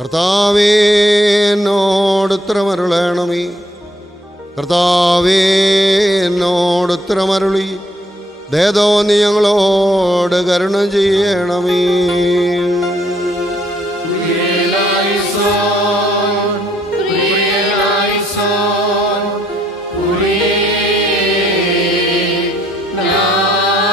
കർത്താവേനോടുത്തരമരുളണമേ കർത്താവേനോടുത്തരമരുളി ദേതോ നീ ഞങ്ങളോട് കരുണ ചെയ്യണമേ.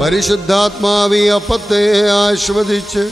പരിശുദ്ധാത്മാവി അപ്പത്തെ ആസ്വദിച്ച്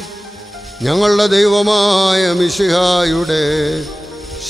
ഞങ്ങളുടെ ദൈവമായ മിശിഹായുടെ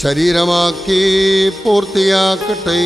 ശരീരമാക്കി പൂർത്തിയാക്കട്ടെ.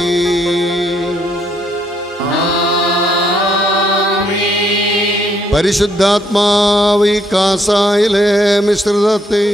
പരിശുദ്ധാത്മാവി കാസായിലെ മിശ്രിതത്തെ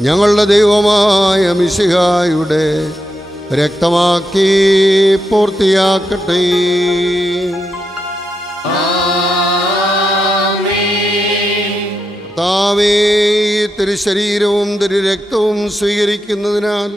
ഞങ്ങളുടെ ദൈവമായ മിശിഹായുടെ രക്തമാക്കി പൂർത്തിയാക്കട്ടെ. താവേ തിരുശരീരവും തിരുരക്തവും സ്വീകരിക്കുന്നതിനാൽ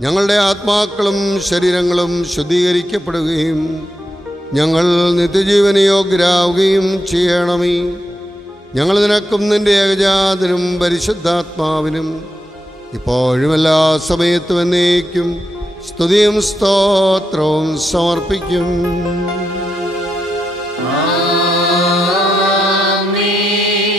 ഞങ്ങളുടെ ആത്മാക്കളും ശരീരങ്ങളും ശുദ്ധീകരിക്കപ്പെടുകയും ഞങ്ങൾ നിത്യജീവന യോഗ്യരാവുകയും ചെയ്യണമേ. ഞങ്ങൾ നിനക്കും നിന്റെ ഏകജാതനും പരിശുദ്ധാത്മാവിനും ഇപ്പോഴും എല്ലാ സമയത്തും എന്നേക്കും സ്തുതിയും സ്തോത്രവും സമർപ്പിക്കും.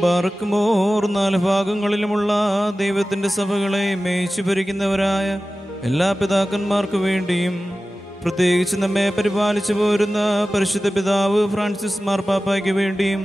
ബാർക്കുമോർ നാല് ഭാഗങ്ങളിലുമുള്ള ദൈവത്തിന്റെ സഭകളെ മേയിച്ചു ഭരിക്കുന്നവരായ എല്ലാ പിതാക്കന്മാർക്കു വേണ്ടിയും പ്രത്യേകിച്ച് നമ്മെ പരിപാലിച്ചു പോരുന്ന പരിശുദ്ധ പിതാവ് ഫ്രാൻസിസ് മാർപ്പാപ്പയ്ക്ക് വേണ്ടിയും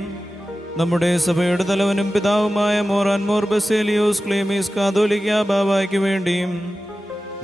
നമ്മുടെ സഭയുടെ തലവനും പിതാവുമായ മോറാൻ മോർ ബസേലിയോസ് ക്ലേമീസ് കാതോലിക്ക ബാബായ്ക്ക് വേണ്ടിയും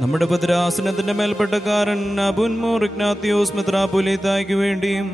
നമ്മുടെ ഭദ്രാസനത്തിന്റെ മേൽപ്പെട്ടക്കാരൻ അബുൻ മോർ ഇഗ്നാത്തിയോസ് മിത്രാപുലിതായ്ക്ക് വേണ്ടിയും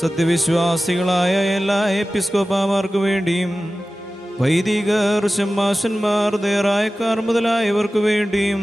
സത്യവിശ്വാസികളായ എല്ലാ എപ്പിസ്കോപ്പാമാർക്ക് വേണ്ടിയും വൈദികർ ഷമ്മാശന്മാർ ദേറായക്കാർ മുതലായവർക്ക് വേണ്ടിയും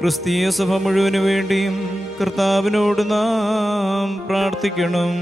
ക്രിസ്തീയ സഭ മുഴുവനു വേണ്ടിയും കർത്താവിനോട് നാം പ്രാർത്ഥിക്കണം.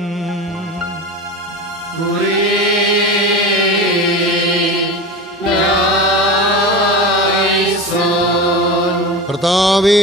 കർത്താവേ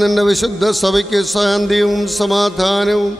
നിന്റെ വിശുദ്ധ സഭയ്ക്ക് ശാന്തിയും സമാധാനവും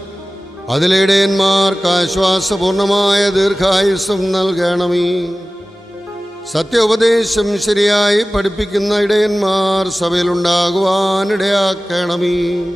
അതിലിടയന്മാർക്ക് ആശ്വാസപൂർണമായ ദീർഘായുസം നൽകണമേ. സത്യോപദേശം ശരിയായി പഠിപ്പിക്കുന്ന ഇടയന്മാർ സഭയിലുണ്ടാകുവാനിടയാക്കണമേ.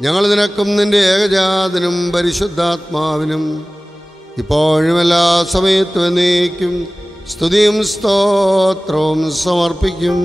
ഞങ്ങൾ നിനക്കും നിന്റെ ഏകജാതനും പരിശുദ്ധാത്മാവിനും ഇപ്പോഴും എല്ലാ സമയത്തും എന്നേക്കും സ്തുതിയും സ്തോത്രവും സമർപ്പിക്കും.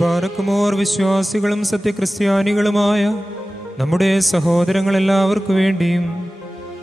ബാറക്കുമോർ വിശ്വാസികളും സത്യക്രിസ്ത്യാനികളുമായ നമ്മുടെ സഹോദരങ്ങളെല്ലാവർക്കു വേണ്ടിയും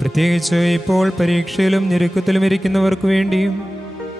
പ്രത്യേകിച്ച് ഇപ്പോൾ പരീക്ഷയിലും ഞെരുക്കത്തിലും ഇരിക്കുന്നവർക്ക് വേണ്ടിയും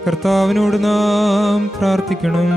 കർത്താവിനോട് നാം പ്രാർത്ഥിക്കണം.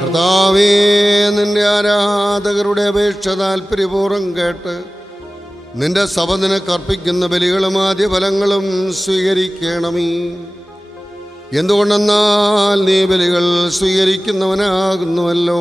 കർത്താവേ നിന്റെ ആരാധകരുടെ അപേക്ഷ താല്പര്യപൂർവം കേട്ട് നിന്റെ സഭ നിനക്കർപ്പിക്കുന്ന ബലികളും ആദ്യ ഫലങ്ങളും സ്വീകരിക്കണമേ. എന്തുകൊണ്ടെന്നാൽ നീ ബലികൾ സ്വീകരിക്കുന്നവനാകുന്നുവല്ലോ.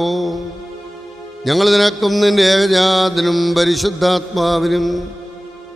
ഞങ്ങൾ നിനക്കും നിന്റെ ഏകജാതനും പരിശുദ്ധാത്മാവിനും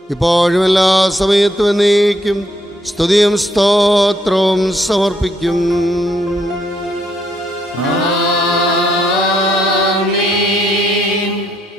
ഇപ്പോഴും എല്ലാ സമയത്തും എന്നേക്കും സ്തുതിയും സ്തോത്രവും സമർപ്പിക്കും.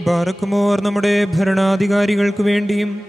ബാറക്കുമോർ നമ്മുടെ ഭരണാധികാരികൾക്ക് വേണ്ടിയും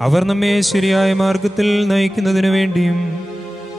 അവർ നമ്മെ ശരിയായ മാർഗത്തിൽ നയിക്കുന്നതിനു വേണ്ടിയും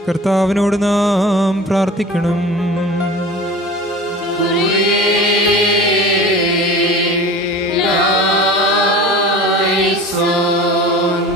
കർത്താവിനോട് നാം പ്രാർത്ഥിക്കണം.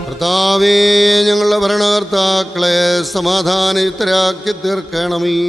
കർത്താവേ ഞങ്ങളുടെ ഭരണകർത്താക്കളെ സമാധാനയുക്തരാക്കി തീർക്കണമേ.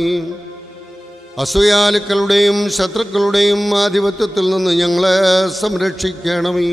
അസൂയാലുക്കളുടെയും ശത്രുക്കളുടെയും ആധിപത്യത്തിൽ നിന്ന് ഞങ്ങളെ സംരക്ഷിക്കണമേ.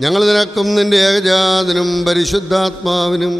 ഞങ്ങൾ നിനക്കും നിന്റെ ഏകജാതനും പരിശുദ്ധാത്മാവിനും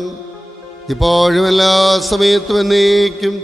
ഇപ്പോഴും എല്ലാ സമയത്തും എന്നേക്കും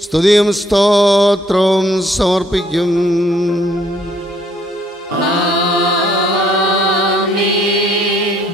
സ്തുതിയും സ്തോത്രവും സമർപ്പിക്കും.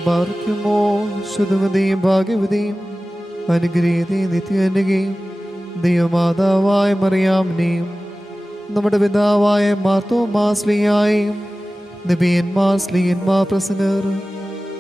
ബാർക്കുമോ ശുദ്ധമതിയും ഭാഗ്യവതിയും അനുഗ്രഹീതയും നിത്യനുകയും ദൈവമാതാവായ മറിയാമിനെയും നമ്മുടെ പിതാവായ മാർത്തോമാസ്ലിയായും നിബിയന്മാർ സ്ലീയന്മാർ പ്രസംഗർ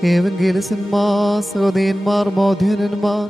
ഏവങ്കേലിസന്മാർ സഹോദയന്മാർ മോധ്യനന്മാർ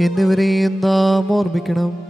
എന്നിവരെയും നാം ഓർമ്മിക്കണം.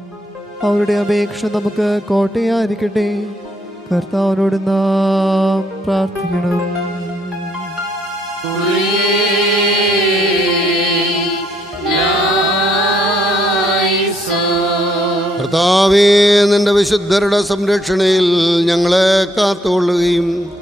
അവരുടെ അപേക്ഷ നമുക്ക് കോട്ടയായിരിക്കട്ടെ. കർത്താവിനോട് നാം പ്രാർത്ഥിക്കണം. കർത്താവേ നിന്റെ വിശുദ്ധരുടെ സംരക്ഷണയിൽ ഞങ്ങളെ കാത്തുകൊള്ളുകയും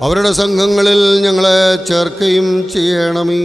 അവരുടെ സംഘങ്ങളിൽ ഞങ്ങളെ ചേർക്കുകയും ചെയ്യണമേ.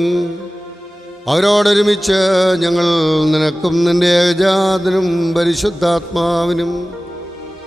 അവരോടൊരുമിച്ച് ഞങ്ങൾ നിനക്കും നിന്റെ ഏകജാതനും പരിശുദ്ധാത്മാവിനും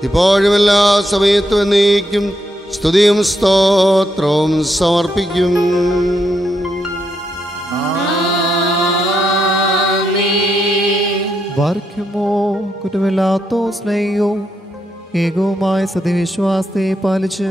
ഇപ്പോഴും എല്ലാ സമയത്തും എന്നേക്കും സ്തുതിയും സ്തോത്രവും സമർപ്പിക്കും. വാർക്കുമോ കുറ്റമില്ലാത്തോ സ്നേഹയോ ഏകവുമായ സതിവിശ്വാസത്തെ പാലിച്ച്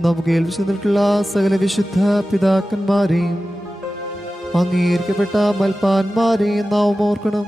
നമുക്ക് ഏൽപ്പിച്ചിട്ടുള്ള സകല വിശുദ്ധ പിതാക്കന്മാരെയും അംഗീകരിക്കപ്പെട്ട മൽപ്പാന്മാരെയും നാം ഓർക്കണം.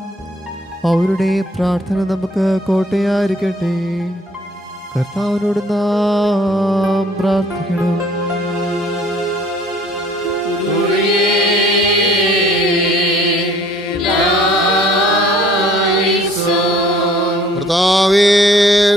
അവരുടെ പ്രാർത്ഥന നമുക്ക് കോട്ടയായിരിക്കട്ടെ. കർത്താവിനോട് നാം പ്രാർത്ഥിക്കണം. കർത്താവേ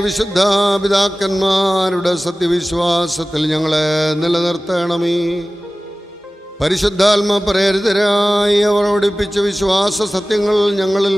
വിശുദ്ധ പിതാക്കന്മാരുടെ സത്യവിശ്വാസത്തിൽ ഞങ്ങളെ നിലനിർത്തണമേ. പരിശുദ്ധാത്മ പ്രേരിതരായി അവർ ഓടിപ്പിച്ച വിശ്വാസ സത്യങ്ങൾ ഞങ്ങളിൽ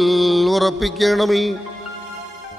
ഉറപ്പിക്കണമേ.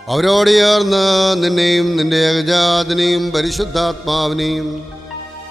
അവരോട് ചേർന്ന് നിന്നെയും നിന്റെ ഏകജാതിനെയും പരിശുദ്ധാത്മാവിനെയും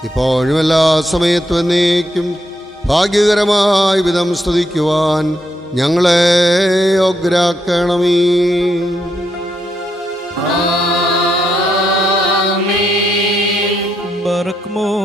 ഇപ്പോഴും എല്ലാ സമയത്തും എന്നേക്കും ഭാഗ്യകരമായി വിധം സ്തുതിക്കുവാൻ ഞങ്ങളെ യോഗ്യരാക്കണമേ.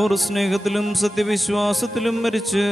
ബറക്മോർ സ്നേഹത്തിലും സത്യവിശ്വാസത്തിലും മരിച്ച്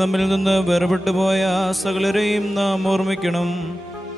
നമ്മിൽ നിന്ന് വേർപെട്ടു പോയ സകലരെയും നാം ഓർമ്മിക്കണം.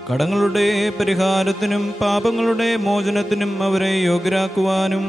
കടങ്ങളുടെ പരിഹാരത്തിനും പാപങ്ങളുടെ മോചനത്തിനും അവരെ യോഗ്യരാക്കുവാനും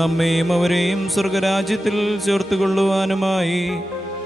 നമ്മെയും അവരെയും സ്വർഗരാജ്യത്തിൽ ചേർത്തുകൊള്ളുവാനുമായി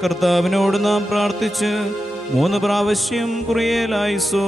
കർത്താവിനോട് നാം പ്രാർത്ഥിച്ച് മൂന്ന് പ്രാവശ്യം കുറിയേലായിസോ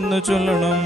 എന്ന് ചൊല്ലണം.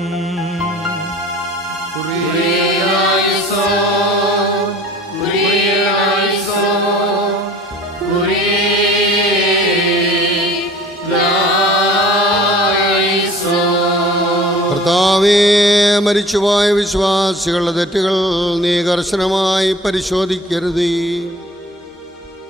മരിച്ചുപോയ വിശ്വാസികളുടെ തെറ്റുകൾ നീ കർശനമായി പരിശോധിക്കരുത്.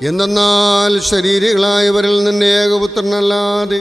എന്തെന്നാൽ ശരീരങ്ങളായവരിൽ നിന്നെ ഏകപുത്രനല്ലാതെ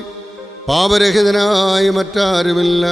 പാപരഹിതനായി മറ്റാരുമില്ല.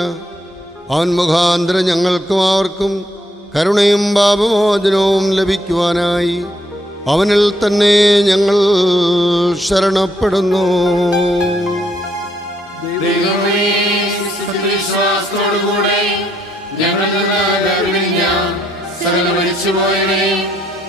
അവൻ മുഖാന്തരം ഞങ്ങൾക്കും അവർക്കും കരുണയും പാപമോചനവും ലഭിക്കുവാനായി അവനിൽ തന്നെ ഞങ്ങൾ ശരണപ്പെടുന്നു.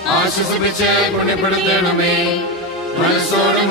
ആശ്വസിപ്പിച്ച് പുണ്യപ്പെടുത്തണമേ. മനസ്സോട്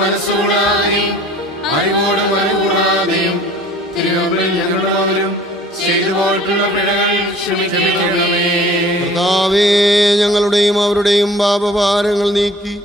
കർത്താവേ ഞങ്ങളുടെയും അവരുടെയും പാപഭാരങ്ങൾ നീക്കി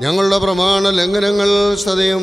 ഞങ്ങളുടെ പ്രമാണ ലംഘനങ്ങൾ സദയം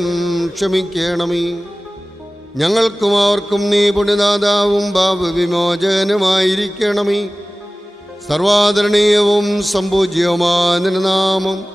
ക്ഷമിക്കണമേ. ഞങ്ങൾക്കും അവർക്കും നീ പുണ്യദാതാവും പാപവിമോചനമായിരിക്കണമേ സർവാദരണീയവും സമ്പൂജ്യവുമായ നാമം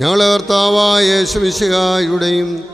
ഞങ്ങളെ കർത്താവായ യേശുമിശിഹായുടെയും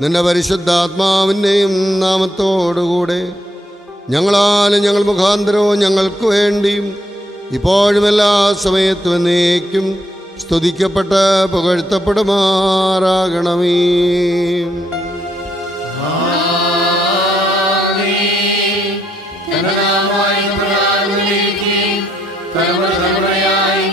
നിന്റെ പരിശുദ്ധാത്മാവിന്റെയും നാമത്തോടുകൂടെ ഞങ്ങളാലും ഞങ്ങൾ മുഖാന്തരവും ഞങ്ങൾക്ക് വേണ്ടിയും ഇപ്പോഴും എല്ലാ സമയത്തും എന്നേക്കും സ്തുതിക്കപ്പെട്ട് പുകഴ്ത്തപ്പെടുമാറാകണമേ.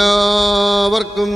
നിങ്ങൾക്കെല്ലാവർക്കും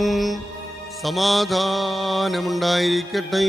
സമാധാനമുണ്ടായിരിക്കട്ടെ.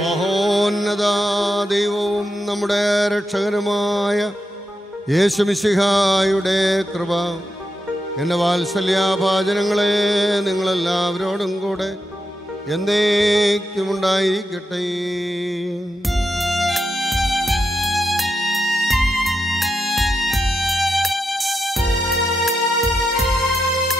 മഹോന്നത ദൈവവും നമ്മുടെ രക്ഷകനുമായ യേശുമിശിഹായുടെ കൃപ എന്റെ വാത്സല്യാഭാചനങ്ങളെ നിങ്ങളെല്ലാവരോടും കൂടെ എന്നേക്കും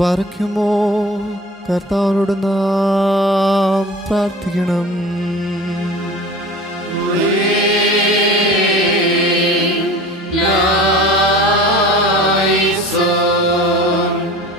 ബാറയ്ക്കുമോ കർത്താവിനോട് നാം പ്രാർത്ഥിക്കണം.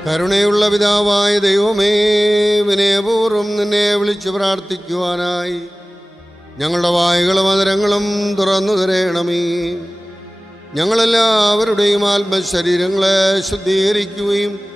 കരുണയുള്ള പിതാവായ ദൈവമേ വിനയപൂർവം നിന്നെ വിളിച്ചു പ്രാർത്ഥിക്കുവാനായി ഞങ്ങളുടെ വായുകളും അതരങ്ങളും തുറന്നു തരേണമേ. ഞങ്ങളെല്ലാവരുടെയും ആത്മശരീരങ്ങളെ ശുദ്ധീകരിക്കുകയും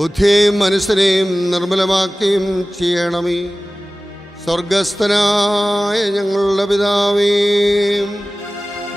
ബുദ്ധിയെയും മനസ്സിനെയും നിർമ്മലമാക്കുകയും ചെയ്യണമേ. സ്വർഗസ്ഥനായ ഞങ്ങളുടെ പിതാവേ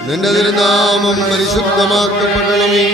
നിന്റെ തിരുനാമം പരിശുദ്ധമാക്കപ്പെടണമേ.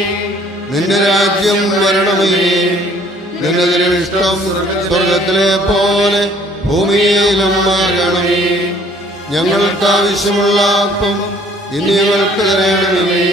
നിന്റെ രാജ്യം വരണമേ. നിന്റെ തിരുവിഷ്ടം സ്വർഗത്തിലെ പോലെ ഭൂമിയിലും ആകണമേ ഞങ്ങൾക്ക് ആവശ്യമുള്ള അപ്പം ഇനി ഞങ്ങൾക്ക് തരണമേ.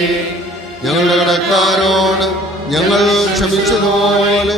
ഞങ്ങളുടെ കടക്കാരോട് ഞങ്ങൾ ക്ഷമിച്ചതുപോലെ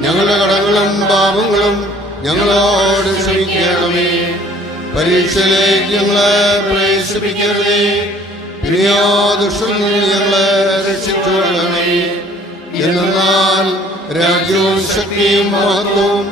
ഞങ്ങളുടെ കടങ്ങളും പാപങ്ങളും ഞങ്ങളോട് ക്ഷമിക്കണമേ. പരീക്ഷയിലേക്ക് ഞങ്ങളെ പ്രവേശിപ്പിക്കരുതേ. ദുഷ്ടനിൽ ഞങ്ങളെ രക്ഷിച്ചുകൊള്ളണമേ എന്നാൽ രാജ്യവും ശക്തിയും മഹത്വവും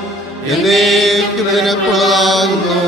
എന്നേക്കും നിനക്കുള്ളതാകുന്നു.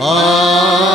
ആമീൻ.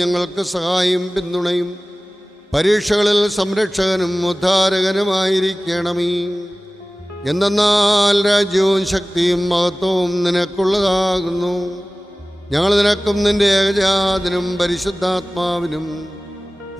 ഞങ്ങൾക്ക് സഹായം പിന്തുണയും പരീക്ഷകളിൽ സംരക്ഷകനും ഉദ്ധാരകനുമായിരിക്കണമേ. എന്തെന്നാൽ രാജ്യവും ശക്തിയും മഹത്വവും നിനക്കുള്ളതാകുന്നു. ഞങ്ങൾ നിനക്കും നിന്റെ ഏകജാതിനും പരിശുദ്ധാത്മാവിനും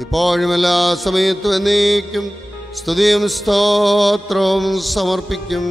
ഇപ്പോഴും എല്ലാ സമയത്തും എന്നേക്കും സ്തുതിയും സ്തോത്രവും സമർപ്പിക്കും.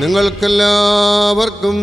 നിങ്ങൾക്കെല്ലാവർക്കും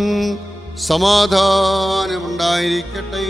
സമാധാനമുണ്ടായിരിക്കട്ടെ.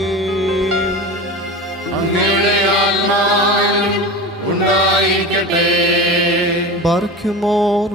ബാർക്കുമോർ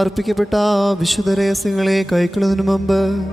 അർപ്പിക്കപ്പെട്ട വിശുദ്ധ രഹസ്യങ്ങളെ കൈക്കൊള്ളുന്നതിനു മുമ്പ്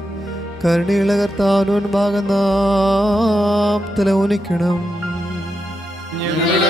കരുണയുള്ള കർത്താവിന് ഭാഗം നാം തലവുനിക്കണം ഞങ്ങളുടെ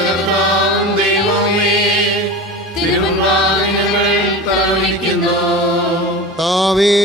താവേ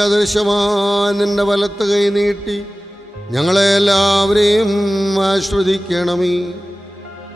അദൃശ്യമായ നിന്റെ വലത്ത് കൈ നീട്ടി ഞങ്ങളെ എല്ലാവരെയും ആശ്വദിക്കണമേ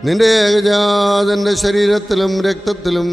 നിന്റെ ഏകജാതന്റെ ശരീരത്തിലും രക്തത്തിലും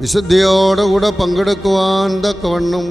വിശുദ്ധിയോടുകൂടെ പങ്കെടുക്കുവാൻ തക്കവണ്ണം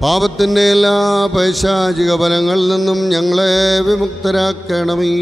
പാപത്തിന്റെ എല്ലാ പൈശാചിക ഫലങ്ങളിൽ നിന്നും ഞങ്ങളെ വിമുക്തരാക്കണമേ.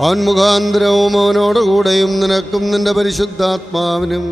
അവൻ മുഖാന്തരവും അവനോടുകൂടെയും നിനക്കും നിന്റെ പരിശുദ്ധാത്മാവിനും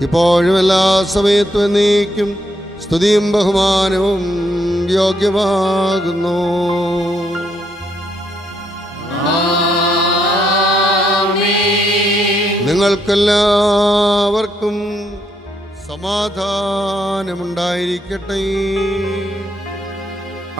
ഇപ്പോഴും എല്ലാ സമയത്തും എന്നേക്കും സ്തുതിയും ബഹുമാനവും യോഗ്യമാകുന്നു. നിങ്ങൾക്കെല്ലാവർക്കും സമാധാനമുണ്ടായിരിക്കട്ടെ.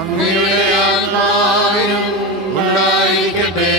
അങ്ങയുടെ ആത്മാവിനും ഉണ്ടായിരിക്കട്ടെ.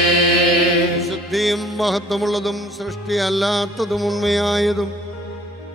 ശുദ്ധിയും മഹത്വമുള്ളതും സൃഷ്ടിയല്ലാത്തതും ഉണ്മയായതും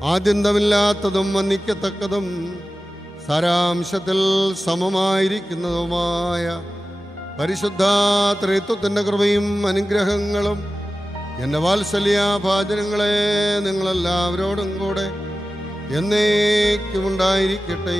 ആദ്യന്തമില്ലാത്തതും വന്നിക്കത്തക്കതും സാരാംശത്തിൽ സമമായിരിക്കുന്നതുമായ പരിശുദ്ധ ത്രിത്വത്തിന്റെ കൃപയും അനുഗ്രഹങ്ങളും എന്റെ വാത്സല്യാഭാചനങ്ങളെ നിങ്ങളെല്ലാവരോടും കൂടെ എന്നേക്കും ഉണ്ടായിരിക്കട്ടെ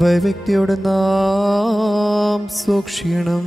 ഭയഭക്തിയോടെ നാം സൂക്ഷിക്കണം.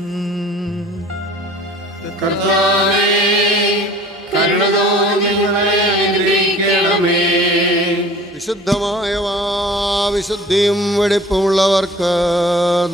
വിശുദ്ധമായ വിശുദ്ധിയും വെടിപ്പുമുള്ളവർക്ക്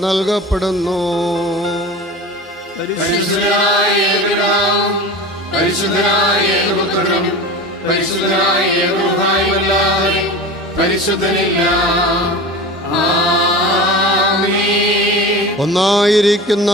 നൽകപ്പെടുന്നു. പരിശുദ്ധനായ ഏകനാം പരിശുദ്ധനായ പരിശുദ്ധനില്ല. ഒന്നായിരിക്കുന്ന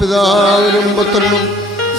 പിതാവിനും പുത്രനും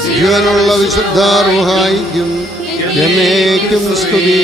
ജീവനുള്ള വിശുദ്ധാർഹായിക്കും എന്നേക്കും സ്തുതി.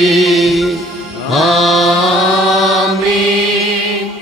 തന്റെ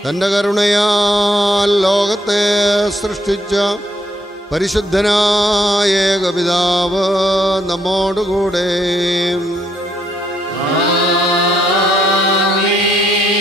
തന്റെ കരുണയാൽ ലോകത്തെ സൃഷ്ടിച്ച പരിശുദ്ധനായ ഏകപിതാവ് നമ്മോടുകൂടെ.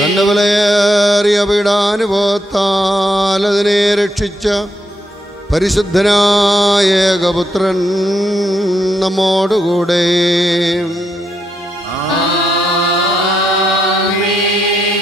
തന്റെ വിലയേറിയ അതിനെ രക്ഷിച്ച പരിശുദ്ധനായ ഏകപുത്രൻ നമ്മോടുകൂടെ.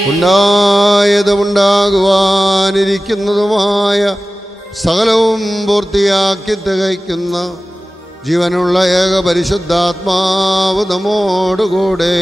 ഉണ്ടായതുമുണ്ടാകുവാനിരിക്കുന്നതുമായ സകലവും പൂർത്തിയാക്കി തികയ്ക്കുന്ന ജീവനുള്ള ഏക പരിശുദ്ധാത്മാവ് നമ്മോടുകൂടെ.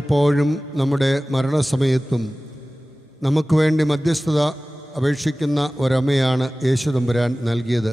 എപ്പോഴും നമ്മുടെ മരണസമയത്തും നമുക്ക് വേണ്ടി മധ്യസ്ഥത അപേക്ഷിക്കുന്ന ഒരമ്മയാണ് യേശുദമ്പുരാൻ നൽകിയത്.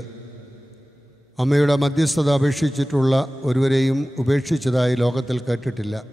അമ്മയുടെ മധ്യസ്ഥത അപേക്ഷിച്ചിട്ടുള്ള ഒരുവരെയും ഉപേക്ഷിച്ചതായി ലോകത്തിൽ കേട്ടിട്ടില്ല.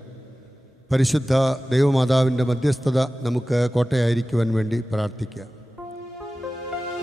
പരിശുദ്ധ ദൈവമാതാവിന്റെ മധ്യസ്ഥത നമുക്ക് കോട്ടയായിരിക്കുവാൻ വേണ്ടി പ്രാർത്ഥിക്കാം.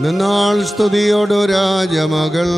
നിന്നാൾ സ്തുതിയോടു രാജമകൾ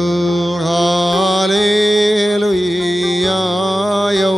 ഹാലേ ലുയ്യായോ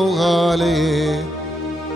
നിൻ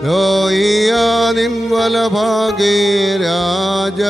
ोय्यानिं वलभागे राजपामिरियम्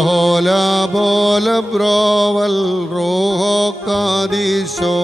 സുബഹോല പോല ബ്രോവൽ റോഹോ കാദീശോ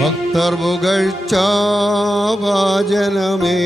ഭക്തർ പുകഴ്ച വാചനമേ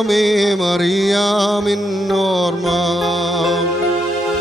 തീരണമേ മറിയാമിന്നോർമ്മ.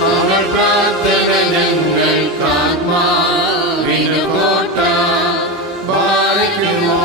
അവൾ പ്രാർത്ഥന ഞങ്ങൾക്കാത്മാവിന് കോട്ട ബാധിക്കുമോ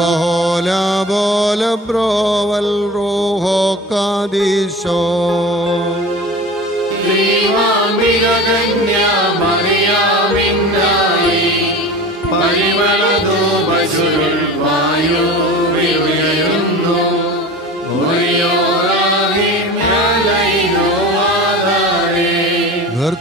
ബഹോല ബോല ബ്രോവൽ റോഹോ കാദീശോ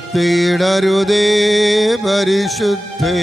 നിർത്തിയിടരുതേ പരിശുദ്ധേ.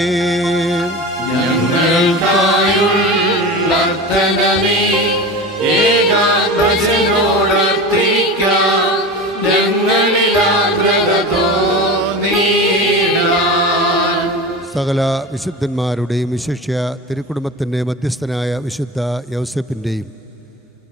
സകല വിശുദ്ധന്മാരുടെയും വിശിഷ്യ തിരുക്കുടുംബത്തിന്റെ മധ്യസ്ഥനായ വിശുദ്ധ യൗസഫിന്റെയും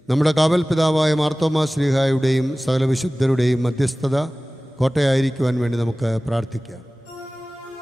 നമ്മുടെ കാവൽ പിതാവായ മാർത്തോമാ ശ്രീഹായുടെയും സകല വിശുദ്ധരുടെയും മധ്യസ്ഥത കോട്ടയായിരിക്കുവാൻ വേണ്ടി നമുക്ക് പ്രാർത്ഥിക്കാം.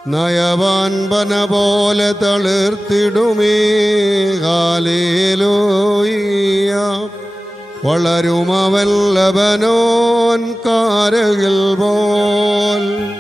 നയവാൻ പന പോലെ തളിർത്തിടുമേ. കാലേലോയ കാരകിൽ പോൽ.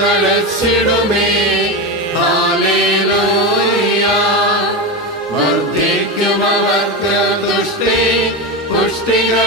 തളച്ചിടുമേ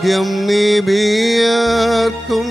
ഭാഗ്യം നീ ബിയർക്കും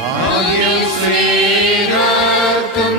ഭാഗ്യം ശ്രീകാർക്കും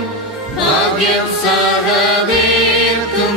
ഭാഗ്യം സഹതീർക്കും.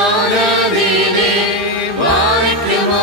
പുനരുദ്ധാരതിനെ വായിക്കുമോ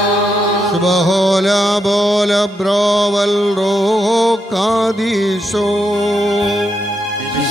ശുഭഹോല ബോല ബ്രോവൽ റോഹോ കാദീശോ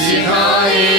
ശിഹായെ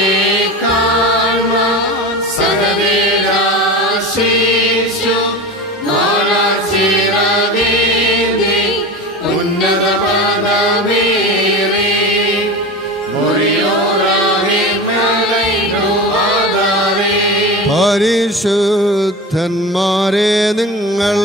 പരിശുദ്ധന്മാരെ നിങ്ങൾ.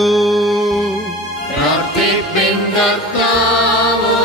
പ്രാർത്ഥിപ്പിൻ കർത്താവോടാ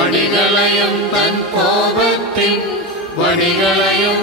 അടികളെയും തൻ കോപത്തിൻ വടികളെയും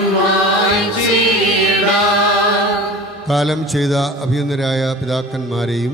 കാലം ചെയ്ത അഭിയുന്നരായ പിതാക്കന്മാരെയും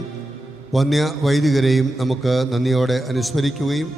വന്യ വൈദികരെയും നമുക്ക് നന്ദിയോടെ അനുസ്മരിക്കുകയും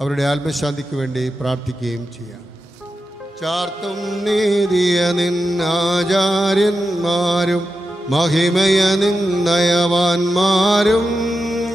അവരുടെ ആത്മശാന്തിക്ക് വേണ്ടി പ്രാർത്ഥിക്കുകയും ചെയ്യാം. ചാർത്തും നീതിയ നിന്നാചാര്യന്മാരും മഹിമയ നിന്നയവാന്മാരും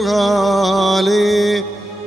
ഹാലേ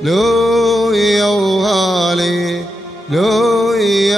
ലോയൗ ലോയാ ലോയ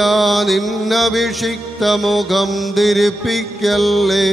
നിന്നഭിഷിക്ത മുഖം തിരിപ്പിക്കല്ലേ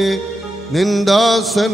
നിന്ദാസൻ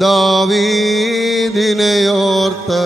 ദാവീദിനെയോർത്ത്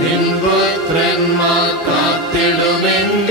നിൻപുത്രന്മാർ കാത്തിടുമെങ്കിൽ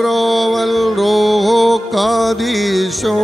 ബ്രോവൽ റോഹോ കാദീശോ.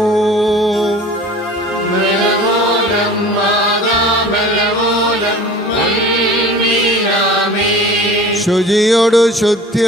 ശുചിയോടു ശുദ്ധ്യ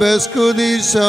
ബസ്കുദിശാം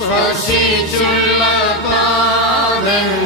സ്പർശിച്ചുള്ള പാദങ്ങൾ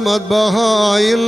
മദ്ബഹായിൽ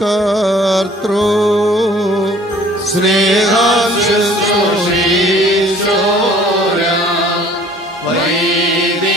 കർത്തൃ സ്നേഹാംശോഷീശോര വൈദികരെ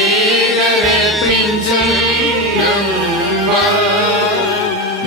പിഞ്ചെല്ലും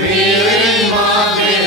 വീരന്മാരെ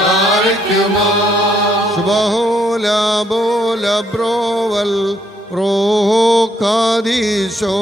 പാലിക്കുമോ ശുഭഹോല ബോല ബ്രോവൽ റോഹോ കാദീശോ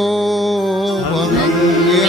വന്യ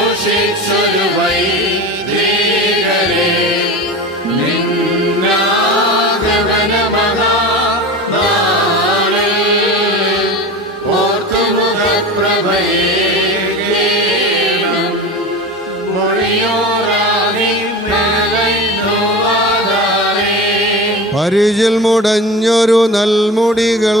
പരിചിൽ മുടഞ്ഞൊരു നൽമുടികൾ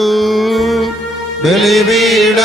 ബലിപീഠത്തിലിരിപ്പുണ്ട്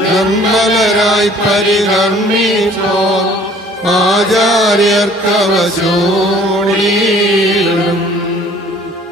നിർമ്മലരായി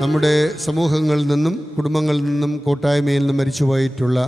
നമ്മുടെ സമൂഹങ്ങളിൽ നിന്നും കുടുംബങ്ങളിൽ നിന്നും കൂട്ടായ്മയിൽ നിന്നും മരിച്ചുപോയിട്ടുള്ള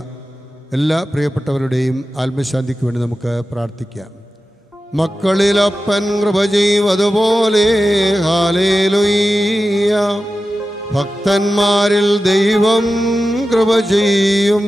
എല്ലാ പ്രിയപ്പെട്ടവരുടെയും ആത്മശാന്തിക്ക് വേണ്ടി നമുക്ക് പ്രാർത്ഥിക്കാം. മക്കളിലപ്പൻ കൃപ ചെയ്വതുപോലെ ഹാലേലുയ്യ. ഭക്തന്മാരിൽ ദൈവം കൃപ ചെയ്യും.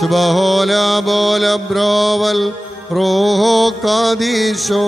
ശുഭോല ശുഭഹോല ബോല ബ്രോവൽ റോഹോ കാദീശോ.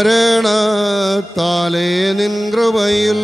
ശരണത്താലേ നിൻ കൃപയിൽ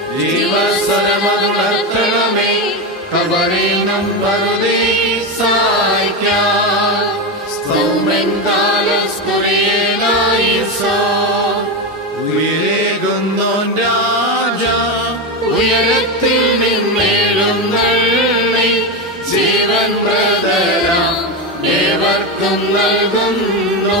ഏവർക്കും നൽകുന്നു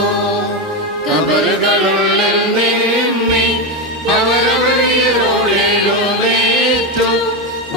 കബറുകളുള്ളിൽ നിന്നി അവരവഴിയോടെഴുന്നേറ്റു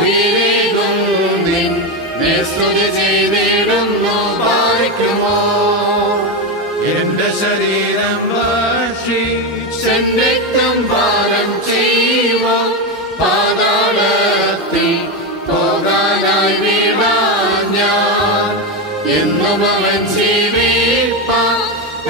ഉയരേകും ചെയ്തിടുന്നു. പാലിക്കുമോ എന്റെ ശരീരം ഭക്ഷിച്ചൻ രക്തം ജീവിപ്പാൻ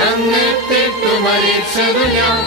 അങ്ങെത്തിട്ടു മരിച്ചതു ഞാൻ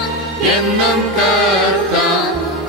എന്നും കർത്ത.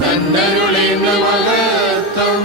തന്നരുളിന് മഹത്വം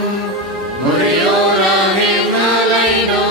മുറിയോറാഹി നാലൈനോ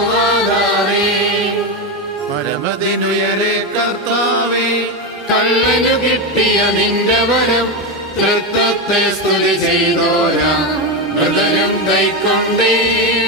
പരമതിനുയരെ കർത്താവേ കള്ളനു കിട്ടിയ നിന്റെ വരം തൃത്വത്തെ സ്തുതി ചെയ്തോരാ. മൃതനും കൈക്കൊണ്ടേടേണം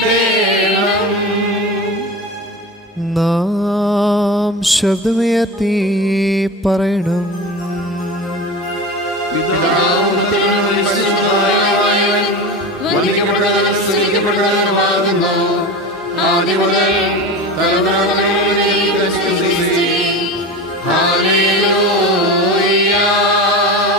നാം ശബ്ദമുയർത്തി പറയണം.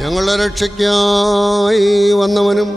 ഞങ്ങളുടെ രക്ഷയ്ക്കായി വന്നവനും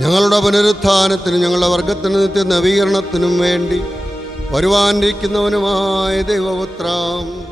ഞങ്ങളുടെ പുനരുത്ഥാനത്തിനും ഞങ്ങളുടെ വർഗത്തിന് നിത്യ നവീകരണത്തിനും വേണ്ടി വരുവാനിരിക്കുന്നവനുമായ ദൈവപുത്രാം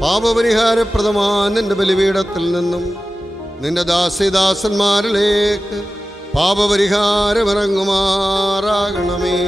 പാപപരിഹാരപ്രദമായ നിന്റെ ബലിപീഠത്തിൽ നിന്നും. നിന്റെ ദാസിദാസന്മാരിലേക്ക് പാപപരിഹാരമിറങ്ങുമാറാകണമേ.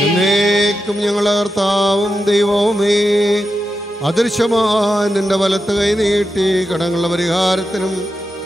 എന്നേക്കും ഞങ്ങളുടെ കർത്താവും ദൈവവുമേ. അദൃശ്യമായ നിന്റെ വലത്ത് കൈ നീട്ടി കടങ്ങളുടെ പരിഹാരത്തിനും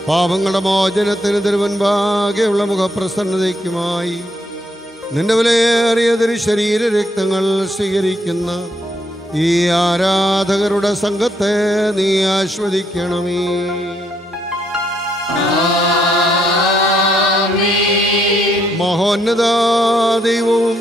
പാപങ്ങളുടെ മോചനത്തിന് തിരുവൻപാകെയുള്ള മുഖപ്രസന്നതയ്ക്കുമായി നിന്റെ വിലയേറിയ ശരീര രക്തങ്ങൾ സ്വീകരിക്കുന്ന ഈ ആരാധകരുടെ സംഘത്തെ നീ ആസ്വദിക്കണമേ മഹോന്നത ദൈവവും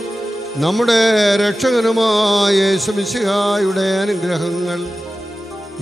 നമ്മുടെ രക്ഷകനുമായ യേശുമിശിഹായുടെ അനുഗ്രഹങ്ങൾ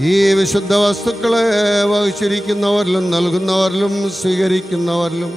ഈ വിശുദ്ധ വസ്തുക്കളെ വഹിച്ചിരിക്കുന്നവരിലും നൽകുന്നവരിലും സ്വീകരിക്കുന്നവരിലും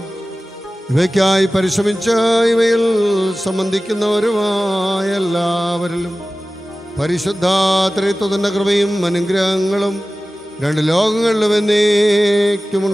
ഇവയ്ക്കായി പരിശ്രമിച്ച ഇവയിൽ സംബന്ധിക്കുന്നവരുമായ എല്ലാവരിലും പരിശുദ്ധ ത്രിത്വത്തിന്റെ കൃപയും അനുഗ്രഹങ്ങളും രണ്ട് ലോകങ്ങളിലും എന്നേക്കും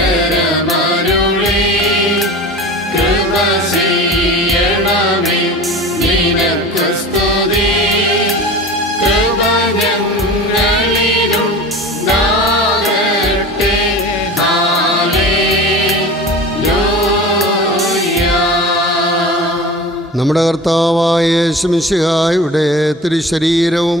നമ്മുടെ കർത്താവായ യേശുമിശിഹായുടെ തിരുശരീരവും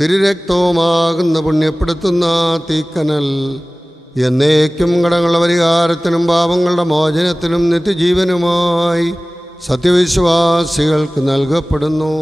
തിരുരക്തവുമാകുന്ന പുണ്യപ്പെടുത്തുന്ന തീക്കനൽ എന്നേക്കും കടങ്ങളുടെ പരിഹാരത്തിനും പാപങ്ങളുടെ മോചനത്തിനും നിത്യജീവനുമായി സത്യവിശ്വാസികൾക്ക് നൽകപ്പെടുന്നു.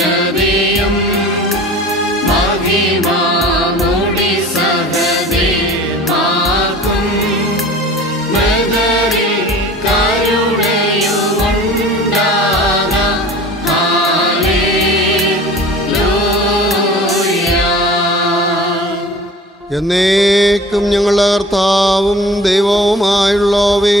എന്നേക്കും ഞങ്ങളുടെ കർത്താവും ദൈവവുമായുള്ളവേ.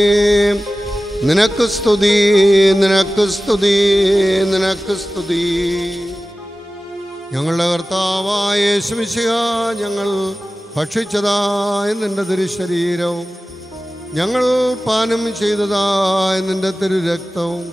നിനക്ക് സ്തുതി നിനക്ക് സ്തുതി നിനക്ക് സ്തുതി. ഞങ്ങളുടെ കർത്താവായ യേശുമിശിഹ ഞങ്ങൾ ഭക്ഷിച്ചതായ നിന്റെ തിരുശരീരവും. ഞങ്ങൾ പാനം ചെയ്തതായ നിന്റെ തിരുരക്തവും.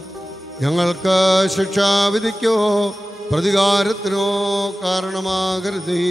ഞങ്ങൾക്ക് ശിക്ഷാവിധിക്കോ പ്രതികാരത്തിനോ കാരണമാകരുതേ.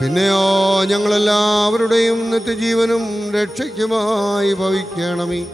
പിന്നെയോ ഞങ്ങളെല്ലാവരുടെയും നിത്യജീവനും രക്ഷയ്ക്കുമായി ഭവിക്കണമേ.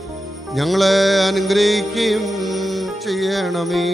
ഞങ്ങളെ അനുഗ്രഹിക്കുകയും ചെയ്യണമേ.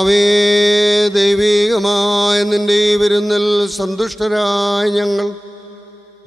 കർത്താവേ ദൈവികമായ നിന്റെ ഈ വിരുന്നിൽ സന്തുഷ്ടരായ ഞങ്ങൾ.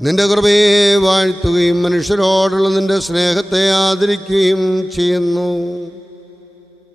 നിന്റെ കൃപയെ വാഴ്ത്തുകയും മനുഷ്യരോടുള്ള നിന്റെ സ്നേഹത്തെ ആദരിക്കുകയും ചെയ്യുന്നു.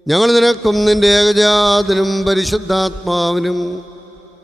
ഞങ്ങൾ നിനക്കും നിന്റെ ഏകജാതനും പരിശുദ്ധാത്മാവിനും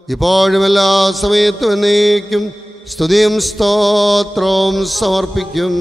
ഇപ്പോഴും എല്ലാ സമയത്തും എന്നേക്കും സ്തുതിയും സ്തോത്രവും സമർപ്പിക്കും.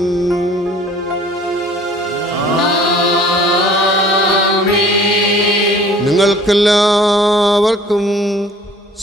നിങ്ങൾക്കെല്ലാവർക്കും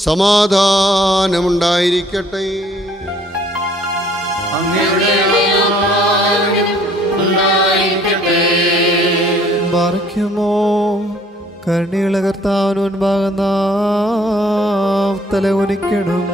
സമാധാനമുണ്ടായിരിക്കട്ടെ. ബാറയ്ക്കുമോ കരുണയുള്ള കർത്താവിന് ഭാഗം തലകുനിക്കണം.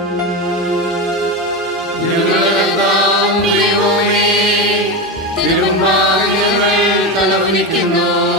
തലകുനിക്കണം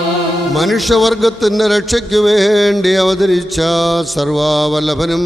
മനുഷ്യവർഗത്തിന്റെ രക്ഷയ്ക്ക് വേണ്ടി അവതരിച്ച സർവാവല്ലഭനും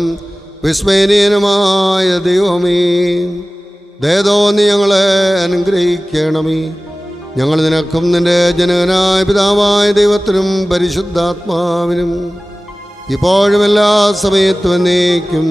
വിസ്മയനീയനുമായ ദൈവമേ ദയതോന്നി ഞങ്ങളെ അനുഗ്രഹിക്കണമേ. ഞങ്ങൾ നിനക്കും നിന്റെ ജനകനായ പിതാവായ ദൈവത്തിനും പരിശുദ്ധാത്മാവിനും ഇപ്പോഴും എല്ലാ സമയത്തും എന്നേക്കും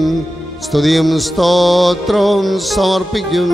സ്തുതിയും സ്തോത്രവും സമർപ്പിക്കും.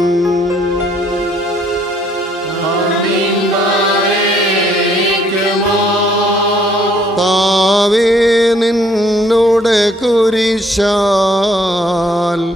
കുരിശാൽ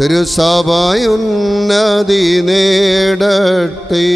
തിരുസഭയുന്നതി നേടട്ടെ.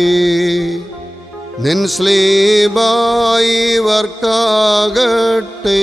നിൻ സ്ലീബായി വർക്കാകട്ടെ.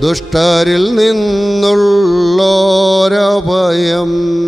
ദുഷ്ടരിൽ നിന്നുള്ളോരഭയം.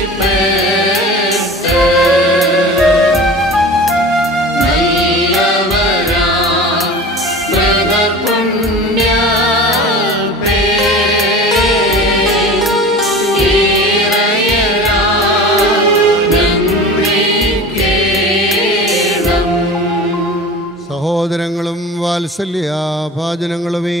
സഹോദരങ്ങളും വാത്സല്യാഭാജനങ്ങളുമേ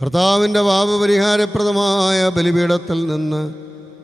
കർത്താവിന്റെ പാപപരിഹാരപ്രദമായ ബലിപീഠത്തിൽ നിന്ന്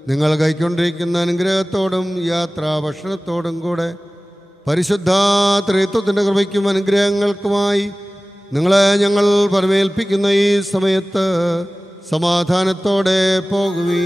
നിങ്ങൾ കൈക്കൊണ്ടിരിക്കുന്ന അനുഗ്രഹത്തോടും യാത്രാ ഭക്ഷണത്തോടും കൂടെ പരിശുദ്ധ ത്രിത്വത്തിന്റെ കൃപയ്ക്കും അനുഗ്രഹങ്ങൾക്കുമായി നിങ്ങളെ ഞങ്ങൾ പരമേൽപ്പിക്കുന്ന ഈ സമയത്ത് സമാധാനത്തോടെ പോകുവീ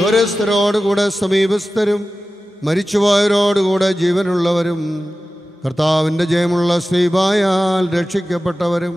ദൂരസ്ഥരോടുകൂടെ സമീപസ്ഥരും മരിച്ചുപോയവരോടുകൂടെ ജീവനുള്ളവരും കർത്താവിന്റെ ജയമുള്ള സ്ത്രീപായാൽ രക്ഷിക്കപ്പെട്ടവരും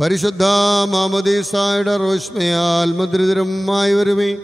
പരിശുദ്ധ മാമദീസായുടെ റോഷ്മയാൽ മുദ്രിതരുമായവരുമേ.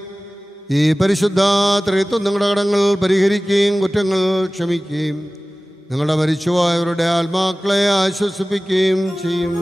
ഈ പരിശുദ്ധ ത്രിത്വം നിങ്ങളുടെ കടങ്ങൾ പരിഹരിക്കുകയും കുറ്റങ്ങൾ ക്ഷമിക്കുകയും നിങ്ങളുടെ മരിച്ചുപോയവരുടെ ആത്മാക്കളെ ആശ്വസിപ്പിക്കുകയും ചെയ്യും.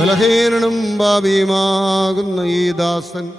ബലഹീനനും ഭാവിയുമാകുന്ന ഈ ദാസൻ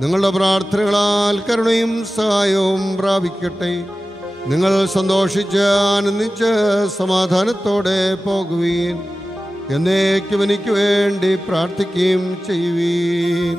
നിങ്ങളുടെ പ്രാർത്ഥനകളാൽ കരുണയും സഹായവും പ്രാപിക്കട്ടെ. നിങ്ങൾ സന്തോഷിച്ച് ആനന്ദിച്ച് സമാധാനത്തോടെ പോകുവീൻ. എന്നേക്കും എനിക്ക് വേണ്ടി പ്രാർത്ഥിക്കുകയും ചെയ്യുവീൻ.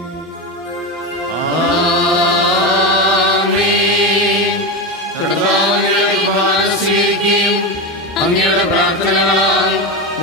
അങ്ങയുടെ പ്രാർത്ഥനകളാൽ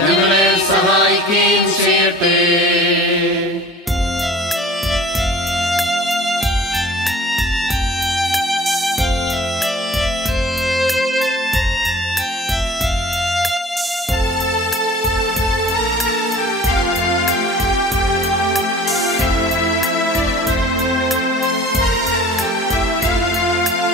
ഞങ്ങളെ സഹായിക്കുകയും ചെയ്യട്ടെ.